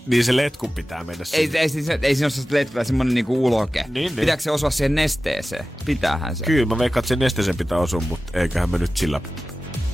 Niin se letku pitää mennä. Ei, ei, ei, ei siinä ole sellaista letkua, semmonen niinku uloke. Niin, niin. Pitääkö se osua siihen nesteeseen? Pitäähän se. Kyllä, mä veikkaan, että sen nesteeseen pitää osua, mutta eiköhän me nyt sillä...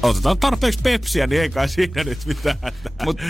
Otetaan tarpeeksi pepsiä, niin ei kai siinä nyt mitään. Mut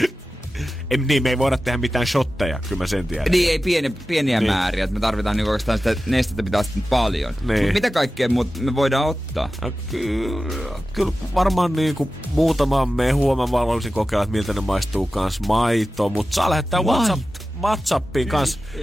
Ei, niin, me ei voida tehdä mitään shotteja, kyllä mä sen tiedän. Niin, ei pieni, pieniä Niin. niin. määriä, että me tarvitaan niinku oikeastaan sitä nestettä pitää sitten paljon. Niin. Mut mitä kaikkea muut me voidaan ottaa? No, kyllä, kyllä varmaan niinku muutama mehua mä vaan haluaisin kokeilla, että miltä ne maistuu kans maito, mutta saa lähettää. WhatsApp, WhatsAppiin kans 050501719.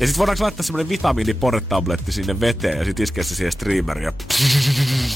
Ja sit voidaanko laittaa semmonen vitamiiniporetabletti sinne veteen ja sit iskeä se siihen streameriin ja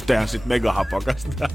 tehdä sit megahapokasta.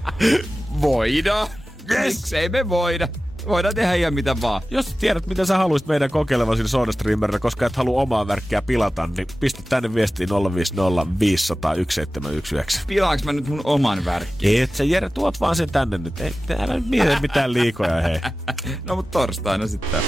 Voidaan. Yes! Miksei me voida? Voidaan tehdä ihan mitä vaan. Jos tiedät, mitä sä haluaisit meidän kokeilevan sillä SodaStreamerilla, koska et halua omaa verkkiä pilata, niin pistä tänne viestiin 050 500 1719. Pilaanko mä nyt mun oman värkki? Et sä Jere, tuot vaan sen tänne nyt. Ei täällä nyt mieti mitään liikoja, hei. No mut torstaina sitten.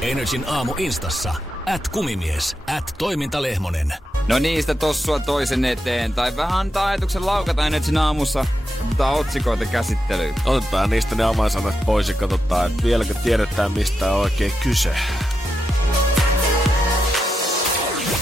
Energin aamu instassa. At kumimies. At toimintalehmonen. No niistä tossua toisen eteen. Tai vähän antaa ajatuksen laukata Energin aamussa. Otetaan otsikoita käsittelyyn. Otetaan niistä ne avainsanat pois ja katsotaan, että vieläkö tiedetään, mistä on oikein kyse.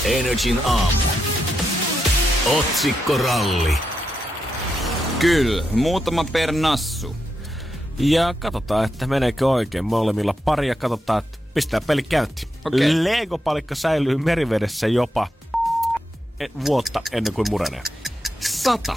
Energin aamu. Otsikkoralli. Kyllä, muutama per nassu. Ja katsotaan, että meneekö oikein molemmilla pari ja katsotaan, että pistää peli käyntiin. Okei. Lego-palikka säilyy merivedessä jopa e- vuotta ennen kuin murenee. Sata.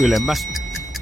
Ylemmäs.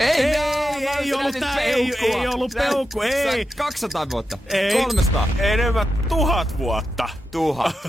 Ei, Ei, ei oon ollut tää, ei- ei ollut peukku, ei. sä 200 vuotta. Ei. 300. Enemmän tuhat vuotta. Tuhat.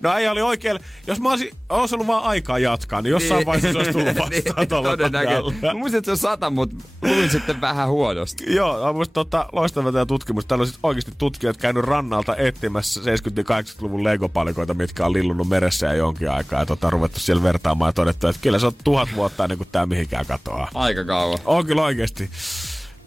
No ei oli oikein. Jos mä olisin, olisi ollut vaan aikaa jatkaa, niin jossain vaiheessa olisi tullut vastaan tuolla Todennäköisesti. Mä muistin, että se on sata, mutta luin sitten vähän huonosti. Joo, on musta tota, loistava tämä tutkimus. Täällä on siis oikeasti tutkijat käynyt rannalta etsimässä 70-80-luvun Lego-palikoita, mitkä on lillunut meressä ja jonkin aikaa. Ja tota, ruvettu siellä vertaamaan ja todettu, että kyllä se on tuhat vuotta ennen kuin tämä mihinkään katoaa. Aika kauan. On kyllä oikeasti.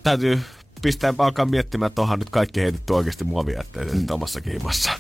Täytyy pistää alkaa miettimään, että onhan nyt kaikki heitetty oikeasti muovijätteitä mm. omassa kiimassa.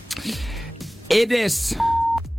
Edes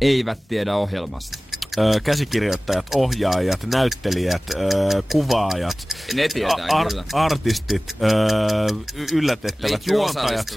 eivät tiedä ohjelmasta. Öö, käsikirjoittajat, ohjaajat, näyttelijät, öö, kuvaajat, Ne tietää kyllä. artistit, öö, yllätettävät juontajat,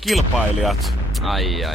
kilpailijat. Ai ai.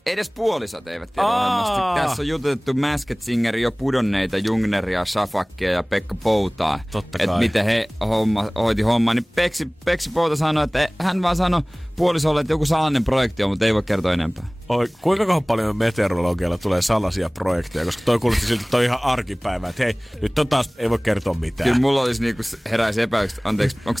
Edes puolisot eivät tiedä Aa. ohjelmasta. Tässä on jututettu Masked Singeri jo pudonneita Jungneria, Shafakia ja Pekka Poutaa. Totta Et kai. miten he homma, hoiti hommaa. Niin Peksi, Peksi Pouta sanoi, että hän vaan sanoi puolisolle, että joku salainen projekti on, mutta ei voi kertoa enempää. Oi, kuinka paljon meteorologialla tulee salaisia projekteja, koska toi kuulosti siltä, että toi on ihan arkipäivä. Että hei, nyt on taas, ei voi kertoa mitään. Kyllä mulla olisi niinku heräisi epäyks, anteeksi, onko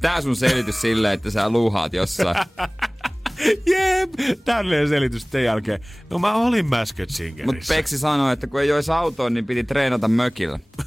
tää sun selitys silleen, että sä luuhaat jossain? Jep, tällainen selitys sen jälkeen. No mä olin Masked Singerissä. Mutta Peksi sanoi, että kun ei olisi autoa, niin piti treenata mökillä.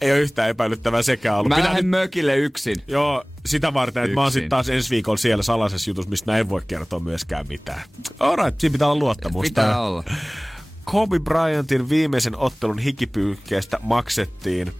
Ei ole yhtään epäilyttävää sekään ollut. Mä Pitää lähden nyt- mökille yksin. Joo, sitä varten, että mä oon sitten taas ensi viikolla siellä salaisessa jutussa, mistä mä en voi kertoa myöskään mitään. Alright, siinä pitää olla luottamusta. Pitää olla. Kobe Bryantin viimeisen ottelun hikipyykkeestä maksettiin.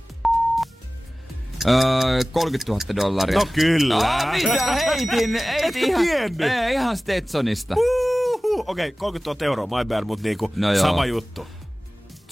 Öö, 30 000 dollaria. No kyllä. Ah, mitä heitin? Heitin ihan, ei, ihan Stetsonista. Okei, okay, 30 000 euroa, my bad, mutta niinku No joo. sama juttu.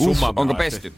Uff, onko pesty?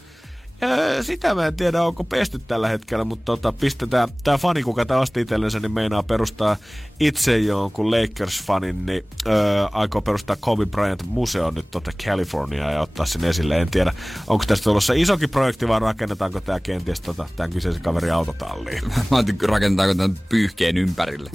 Öö, sitä mä en tiedä, onko pesty tällä hetkellä, mutta tota, pistetään, tää fani, kuka tää osti itsellensä, niin meinaa perustaa itse jonkun Lakers-fanin, niin öö, aikoo perustaa Kobe Bryant museon nyt tota Californiaa ja ottaa sen esille. En tiedä, onko tästä tulossa isokin projekti vai rakennetaanko tää kenties tota, tämän kyseisen kaverin autotalliin. Mä ajattelin, rakennetaanko tämän pyyhkeen ympärille.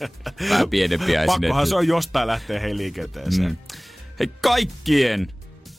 Vähän pienempiä Pakkohan esineitä. se on jostain lähteä hei liikenteeseen. Mm. Hei, kaikkien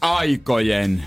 aikojen.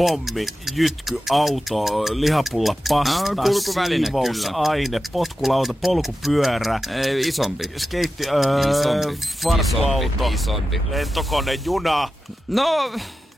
Pommi, jytky, auto, lihapulla, pasta, kulkuväline, siivous, kyllä. aine, potkulauta, polkupyörä, Ei, isompi. skeitti, öö, Isompi. farkuauto, Isompi, isompi. lentokone, juna. No,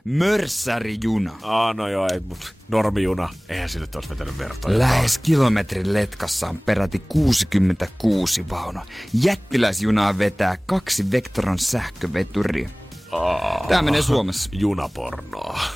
mörssärijuna. Ah, no joo, ei, mut normijuna. Eihän sille olisi vetänyt vertoja. Lähes kilometrin letkassa on peräti 66 vaunua. Jättiläisjunaa vetää kaksi Vectron Tää menee Suomessa. Junapornoa.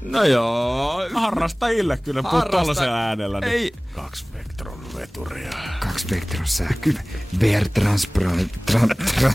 No joo. Harrastajille kyllä, Harrasta- tollasen äänellä. Niin Ei. Kaksi Vectron veturia. Kaksi Vectron sähkö. VR Transpro... Tra, tra,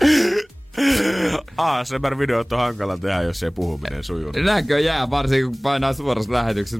ASMR-videot on hankala tehdä, jos ei puhuminen sujuu. Näkö jää, varsinkin kun painaa suorassa lähetyksessä.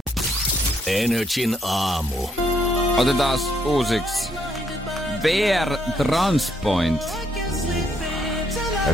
Energin aamu. Otetaan uusiksi VR Transpoint.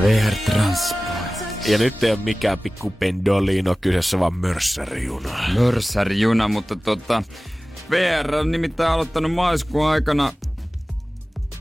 VR Transpoint. Ja nyt ei ole mikään pikku pendolino kyseessä, vaan mörssärijuna. Mörssärijuna, mutta tota, VR on nimittäin aloittanut maaliskuun aikana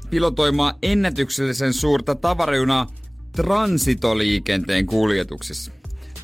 pilotoimaan ennätyksellisen suurta tavarajunaa transitoliikenteen kuljetuksissa.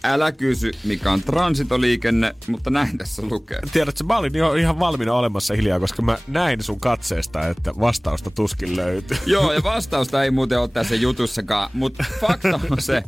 Älä kysy, mikä on transitoliikenne, mutta näin tässä lukee. Tiedätkö, mä olin jo ihan valmiina olemassa hiljaa, koska mä näin sun katseesta, että vastausta tuskin löytyy. Joo, ja vastausta ei muuten ole tässä jutussakaan, mutta fakta on se,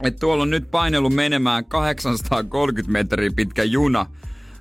että tuolla on nyt painellut menemään 830 metriä pitkä juna,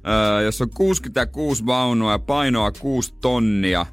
öö, jossa on 66 vaunua ja painoa 6 tonnia.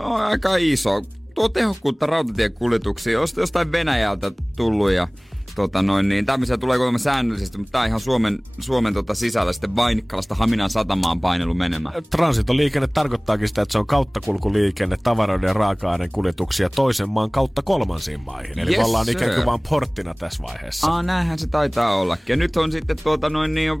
On aika iso. Tuo tehokkuutta rautatiekuljetuksia, jos jostain Venäjältä tullut ja tota noin, niin tämmöisiä tulee kuulemma säännöllisesti, mutta tää ihan Suomen, Suomen tota sisällä sitten Vainikkalasta Haminan satamaan painelu menemään. Transitoliikenne tarkoittaakin sitä, että se on kauttakulkuliikenne, tavaroiden ja raaka-aineen kuljetuksia toisen maan kautta kolmansiin maihin. Eli Yes, ollaan ikään sir. kuin vaan porttina tässä vaiheessa. Aa, näinhän se taitaa ollakin. Ja nyt on sitten tuota noin, niin on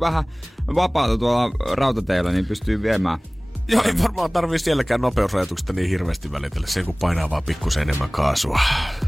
vähän vapaata tuolla rautateillä, niin pystyy viemään. Joo, ei varmaan tarvii sielläkään nopeusrajoituksesta niin hirveästi välitellä. Se kun painaa vaan pikkusen enemmän kaasua.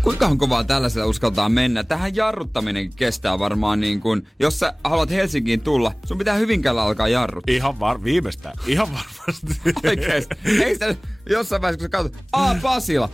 Kuinka kovaa tällaisella uskaltaa mennä? Tähän jarruttaminen kestää varmaan niin kuin, jos sä haluat Helsinkiin tulla, sun pitää Hyvinkäällä alkaa jarruttaa. Ihan var, viimeistään. Ihan varmasti. Oikeesti. Ei sitä jossain vaiheessa, kun sä katsot, aa Pasila,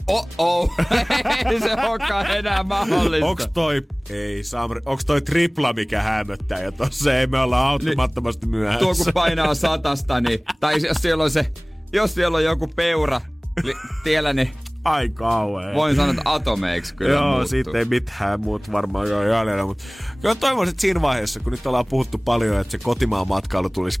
oh oh, ei se olekaan enää mahdollista. Onks toi, ei Samri, onks toi tripla mikä hämöttää ja tossa ei me olla auttamattomasti myöhässä. Tuo kun painaa satasta, niin, tai jos siellä on se, jos siellä on joku peura li, tiellä, niin Ai kauhea. voin sanoa, että atomeiksi kyllä Joo, muuttuu. siitä ei mitään muut varmaan jo jäljellä, mutta kyllä toivoisin, että siinä vaiheessa, kun nyt ollaan puhuttu paljon, että se kotimaan matkailu tulisi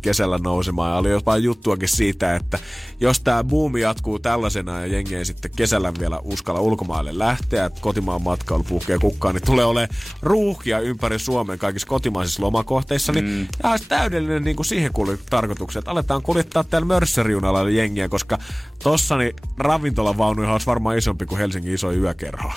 kesällä nousemaan, ja oli jopa juttuakin siitä, että jos tämä buumi jatkuu tällaisena ja jengi ei sitten kesällä vielä uskalla ulkomaille lähteä, että kotimaan matkailu puhkee kukkaan, niin tulee olemaan ruuhkia ympäri Suomen kaikissa kotimaisissa lomakohteissa, niin mm. tämä olisi täydellinen niin kuin siihen kuului tarkoituksen, että aletaan kuljettaa täällä Mörssäriunalla jengiä, koska tossa niin ravintolavaunuja olisi varmaan isompi kuin Helsingin iso yökerho.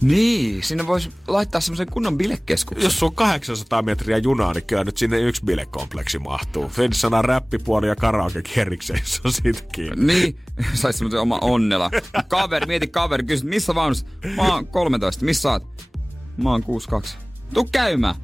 Niin, sinne voisi laittaa semmoisen kunnon bilekeskuksen. Jos on 800 metriä junaa, niin kyllä nyt sinne yksi bilekompleksi mahtuu. Sanoo räppipuoli ja karaoke kerrikseen, se on siitä kiinni. Niin, saisi semmoisen oma onnella. Kaveri, mieti kaveri, kysyt, missä vaunussa? Mä oon 13, missä oot? Mä oon 62. Tuu käymään.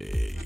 Ei.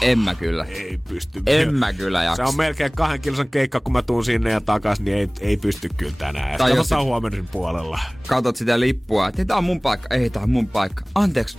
En mä kyllä. Ei pysty. En mä kyllä Se jaksa. on melkein kahden kilsan keikka, kun mä tuun sinne ja takas, niin ei, ei pysty kyllä tänään. Tai jos huomenna puolella. Katot sitä lippua, että tää on mun paikka. Ei, tää on mun paikka. Anteeksi,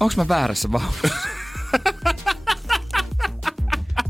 onks mä väärässä vaunussa?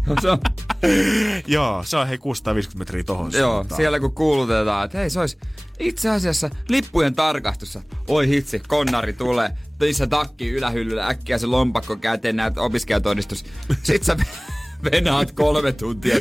No, se on, Joo, se on hei 650 metriä tohon joo, suuntaan. siellä kun kuulutetaan, että hei se olisi itse asiassa lippujen tarkastussa. Oi hitsi, konnari tulee. Missä takki ylähyllyllä, äkkiä se lompakko käteen, näet opiskelijatodistus. Sit sä venaat kolme tuntia.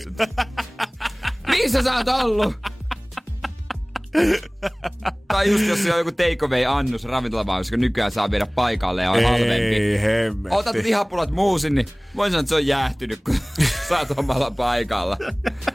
Missä sä oot ollut? tai just jos on joku takeaway annus ravintolavaunussa, kun nykyään saa viedä paikalle ja on halvempi. Ei hemmetti. Otat lihapulat muusin, niin voin sanoa, että se on jäähtynyt, kun sä oot omalla paikalla.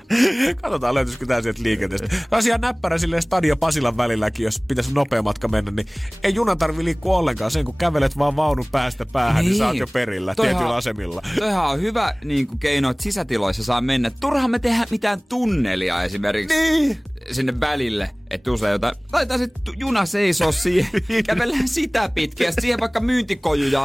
Katsotaan löytyisikö tää sieltä liikenteestä. Ihan näppärä silleen Stadio Pasilan välilläkin, jos pitäisi nopea matka mennä, niin ei junan tarvi liikkua ollenkaan. Sen kun kävelet vaan vaunun päästä päähän, niin, niin sä oot jo perillä Toihan- tietyillä asemilla. Toihan on hyvä niin kuin keino, että sisätiloissa saa mennä. Turhaan me tehdä mitään tunnelia esimerkiksi Niin. Sinne välille, että usein jotain. Laitetaan se tu- juna seisoo siihen, kävellään sitä pitkin ja sit siihen vaikka myyntikojuja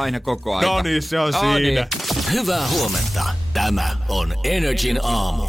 aina koko ajan. No niin, se on No siinä. niin. Hyvää huomenta. Tämä on Energin aamu.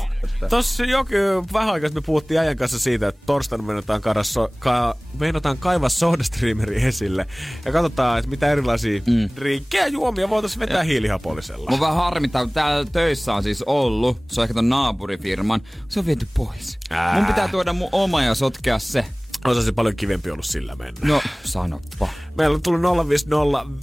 Tossa joku vähän aikaa me puhuttiin äijän kanssa siitä, että torstaina meinataan, so, ka, meinataan kaivaa SodaStreameri esille. Ja katsotaan, että mitä erilaisia mm. drinkkejä juomia voitaisiin vetää hiilihapolisella. Mun vähän harmittaa, täällä töissä on siis ollut, se on ehkä ton naapurifirman, se on viety pois. Ää. Mun pitää tuoda mun oma ja sotkea se. Olisi se paljon kivempi ollut sillä mennä. No, sanoppa. Meillä on tullut 050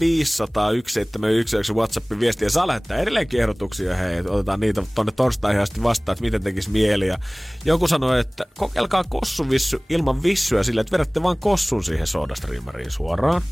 500 171 WhatsAppin viestiä. Saa lähettää edelleenkin ehdotuksia. Hei, otetaan niitä tonne torstaihin asti vastaan, että miten tekisi mieli. Ja joku sanoi, että kokeilkaa kossuvissu ilman vissyä sillä, että vedätte vaan kossun siihen sodastreameriin suoraan.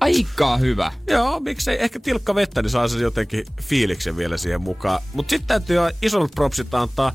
Aika hyvä. Joo, miksei ehkä tilkka vettä, niin saa se jotenkin fiiliksen vielä siihen mukaan. Mutta sitten täytyy isommat propsit antaa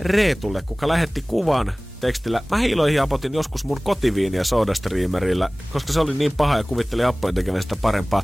Reetulle, kuka lähetti kuvan tekstillä. Mä hiiloihin apotin joskus mun kotiviiniä SodaStreamerillä, koska se oli niin paha ja kuvitteli appojen tekemään sitä parempaa.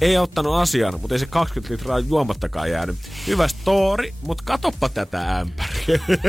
Ei ottanut asian, mutta ei se 20 litraa juomattakaan jäänyt. Hyvä story, mutta katoppa tätä ämpäriä.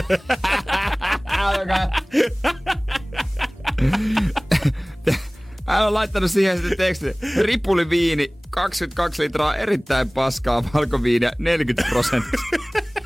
Hän on laittanut siihen sitten tekstin. Ripuli viini, 22 litraa erittäin paskaa valkoviiniä, 40 prosenttia.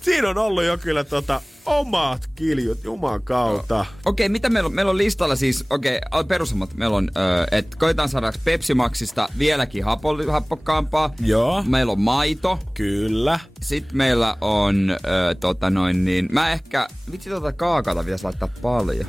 Siinä on ollut jo kyllä tota, omat kiljut, juman kautta. Okei, okay, mitä meillä on? Meillä on listalla siis, okei, okay, perushommat. Meillä on, öö, että koitaan saada Pepsi Maxista vieläkin happo, happokkaampaa. Joo. Meillä on maito. Kyllä. Sitten meillä on, öö, tota noin niin, mä ehkä, vitsi tota kaakata pitäisi laittaa paljon.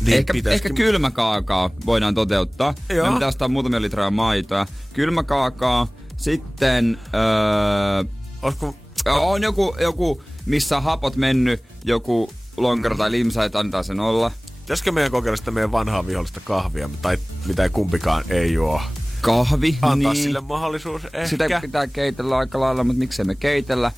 Niin ehkä, pitäisikin- ehkä kylmä kaakaa voidaan toteuttaa. Joo. Me pitää ostaa muutamia litraa maitoa. Kylmä kaakaa. Sitten öö, Olisiko, on joku, joku, missä hapot mennyt, joku lonkero tai limsa, että antaa sen olla. pitäisikö meidän kokeilla sitä meidän vanhaa vihollista kahvia, tai mitä ei kumpikaan ei juo? Kahvi, Antaa niin. sille mahdollisuus ehkä. Sitä pitää keitellä aika lailla, mutta miksei me keitellä.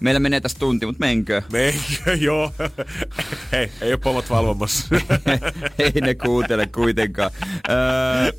Meillä menee tässä tunti, mutta menkö? Meikö, joo. Hei, ei ole pomot valvomassa. Ei ne kuuntele kuitenkaan. Öö,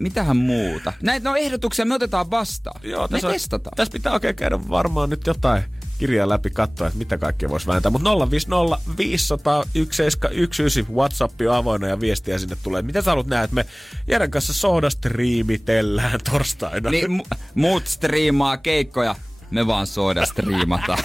mitähän muuta? Näitä on ehdotuksia, me otetaan vastaan. joo, me tässä, on- testataan. tässä pitää oikein käydä varmaan nyt jotain kirjaa läpi katsoa, että mitä kaikkea voisi vähentää. Mutta 050 500 1719 WhatsApp on avoinna ja viestiä sinne tulee. Mitä sä haluat nähdä, että me Jeren kanssa sohdastriimitellään torstaina? Niin, mu- muut striimaa keikkoja, me vaan soda striimataan.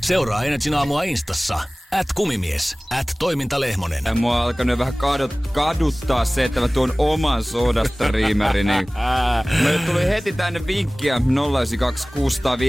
Seuraa Energin aamua Instassa. At kumimies. At toimintalehmonen. Ja mua on alkanut vähän kadut, kaduttaa se, että mä tuon oman sodastriimeri, niin Meille tuli heti tänne vinkkiä 092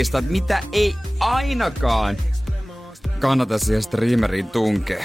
että mitä ei ainakaan kannata siihen streameriin tunkea.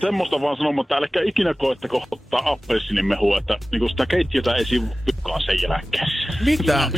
semmoista vaan sanomaan, että älkää ikinä koettako ottaa appelsinimehua, että niinku sitä keittiötä ei sivu kukaan sen jälkeen. Mitä?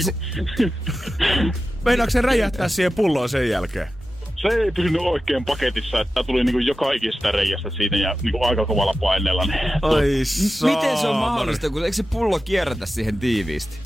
Meinaatko se räjähtää siihen pulloon sen jälkeen? Se ei pysynyt oikein paketissa, että tää tuli niinku joka ikisestä reiästä siitä ja niinku aika kovalla paineella. Niin Ai Miten se on mahdollista, kun eikö se pullo kierrätä siihen tiiviisti?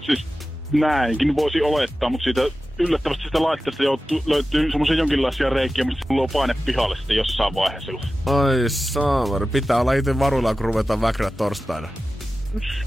siis näinkin voisi olettaa, mutta siitä yllättävästi sitä laitteesta joutuu, löytyy semmoisia jonkinlaisia reikiä, mistä tulee paine pihalle sitten jossain vaiheessa. Ai saamari, pitää olla itse varuilla, kun ruvetaan väkrä torstaina.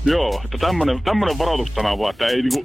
Joo, että tämmönen, tämmönen varoitustana vaan, että ei niinku,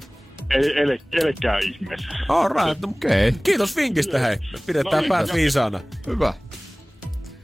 ei ele, elekään ihmeessä. Alright, Okei. kiitos vinkistä hei. Pidetään No päät viisaana. Hyvä.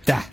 Täh.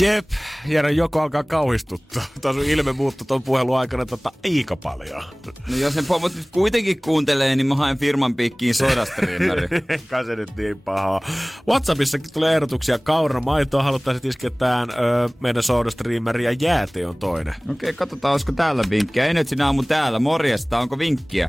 Jep, Jere, joko alkaa kauhistuttaa. Tuo sun ilme muuttui ton puhelun aikana tota aika paljon. No jos ne pomot nyt kuitenkin kuuntelee, niin mä haen firman piikkiin sodastriimeri. Eikä se nyt niin pahaa. Whatsappissakin tulee ehdotuksia. Kaura maitoa haluttaisiin iskeä tähän öö, meidän soodastreameri ja jääte on toinen. Okei, okay, katsotaan, olisiko täällä vinkkiä. Energy aamu täällä. Morjesta, onko vinkkiä?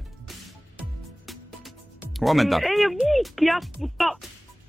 Huomenta. Ei ole vinkkiä, mutta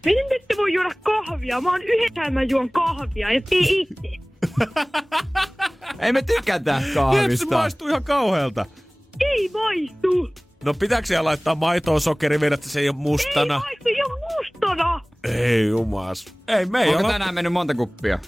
miten te ette voi juoda kahvia? Mä oon yhden mä juon kahvia ja tee itse. Ei me tykätä Jep, se kahvista. maistuu ihan kauhealta. Ei maistu. No pitääkö siellä laittaa maitoon sokeri vielä, että se ei ole Ei mustana? maistu jo mustana. Ei jumas. Ei, me ei Onko olla- tänään mennyt monta kuppia?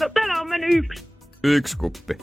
No tänään on mennyt yksi. Yksi kuppi.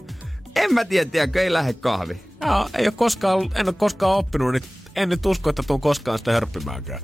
En mä tiedä, tiedäkö, ei lähde kahvi. Joo, ei ole koskaan, en ole koskaan oppinut, niin en nyt usko, että tuun koskaan sitä hörppimäänkään.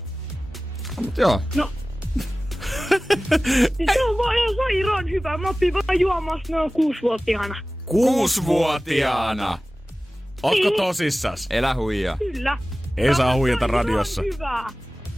Mut joo. No. Se on vaan ihan sairaan hyvä. Mä opin vaan juomassa noin kuusivuotiaana. Kuusivuotiaana. Ootko Niin. tosissas? Elä huijaa. Kyllä. Ei saa huijata radiossa. Hyvää.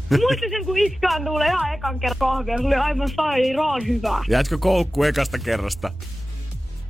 Muistin sen, kun iskaan tulee ihan ekan kerran kahvia. Se oli aivan sairaan hyvää. Jäitkö koukku ekasta kerrasta?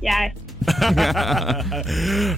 Jäi.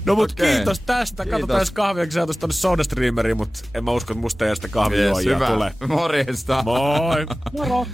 No mut Okei. kiitos tästä. Kiitos. Katsotaan, jos kahviakin saataisiin tonne SodaStreameriin, mutta en mä usko, että musta ei sitä Yes, tulee. Morjesta. Moi! Moro.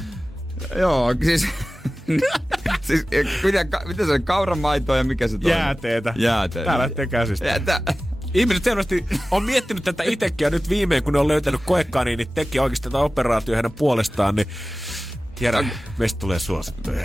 Joo, siis... siis miten, ka- miten se on? Kauramaitoa ja mikä se toinen? Jääteetä. Jääteetä. Tää lähtee käsistä. Jäätä. Ihmiset selvästi on miettinyt tätä itekin ja nyt viimein, kun ne on löytänyt koekaniin, niin teki oikeasti tätä operaatio hänen puolestaan, niin Jere, meistä tulee suosittuja.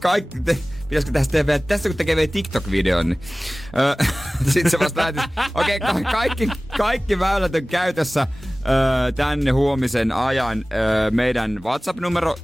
Kaikki, te, pitäisikö tästä tehdä tässä kun tekee TikTok-videon, niin ö, sit se vasta lähetys. Okei, okay, ka- kaikki, kaikki väylät on käytössä ö, tänne huomisen ajan. Ö, meidän WhatsApp-numero 050501719.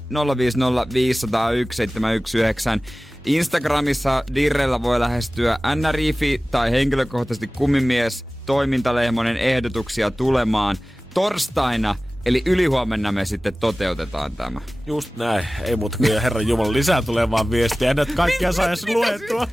Instagramissa Dirrellä voi lähestyä NRIFI tai henkilökohtaisesti kumimies toimintalehmonen ehdotuksia tulemaan. Torstaina Eli ylihuomenna me sitten toteutetaan tämä. Just näin. Ei muuta kuin Herran Jumala lisää tulee vaan viestiä. Näitä kaikkia saa edes luettua.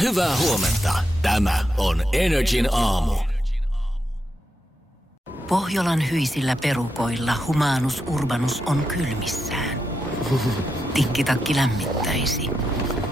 Hyvää huomenta. Tämä on Energin aamu. Pohjolan hyisillä perukoilla humanus urbanus on kylmissään. Tikkitakki lämmittäisi.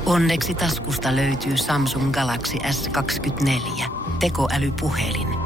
Onneksi taskusta löytyy Samsung Galaxy S24 tekoälypuhelin.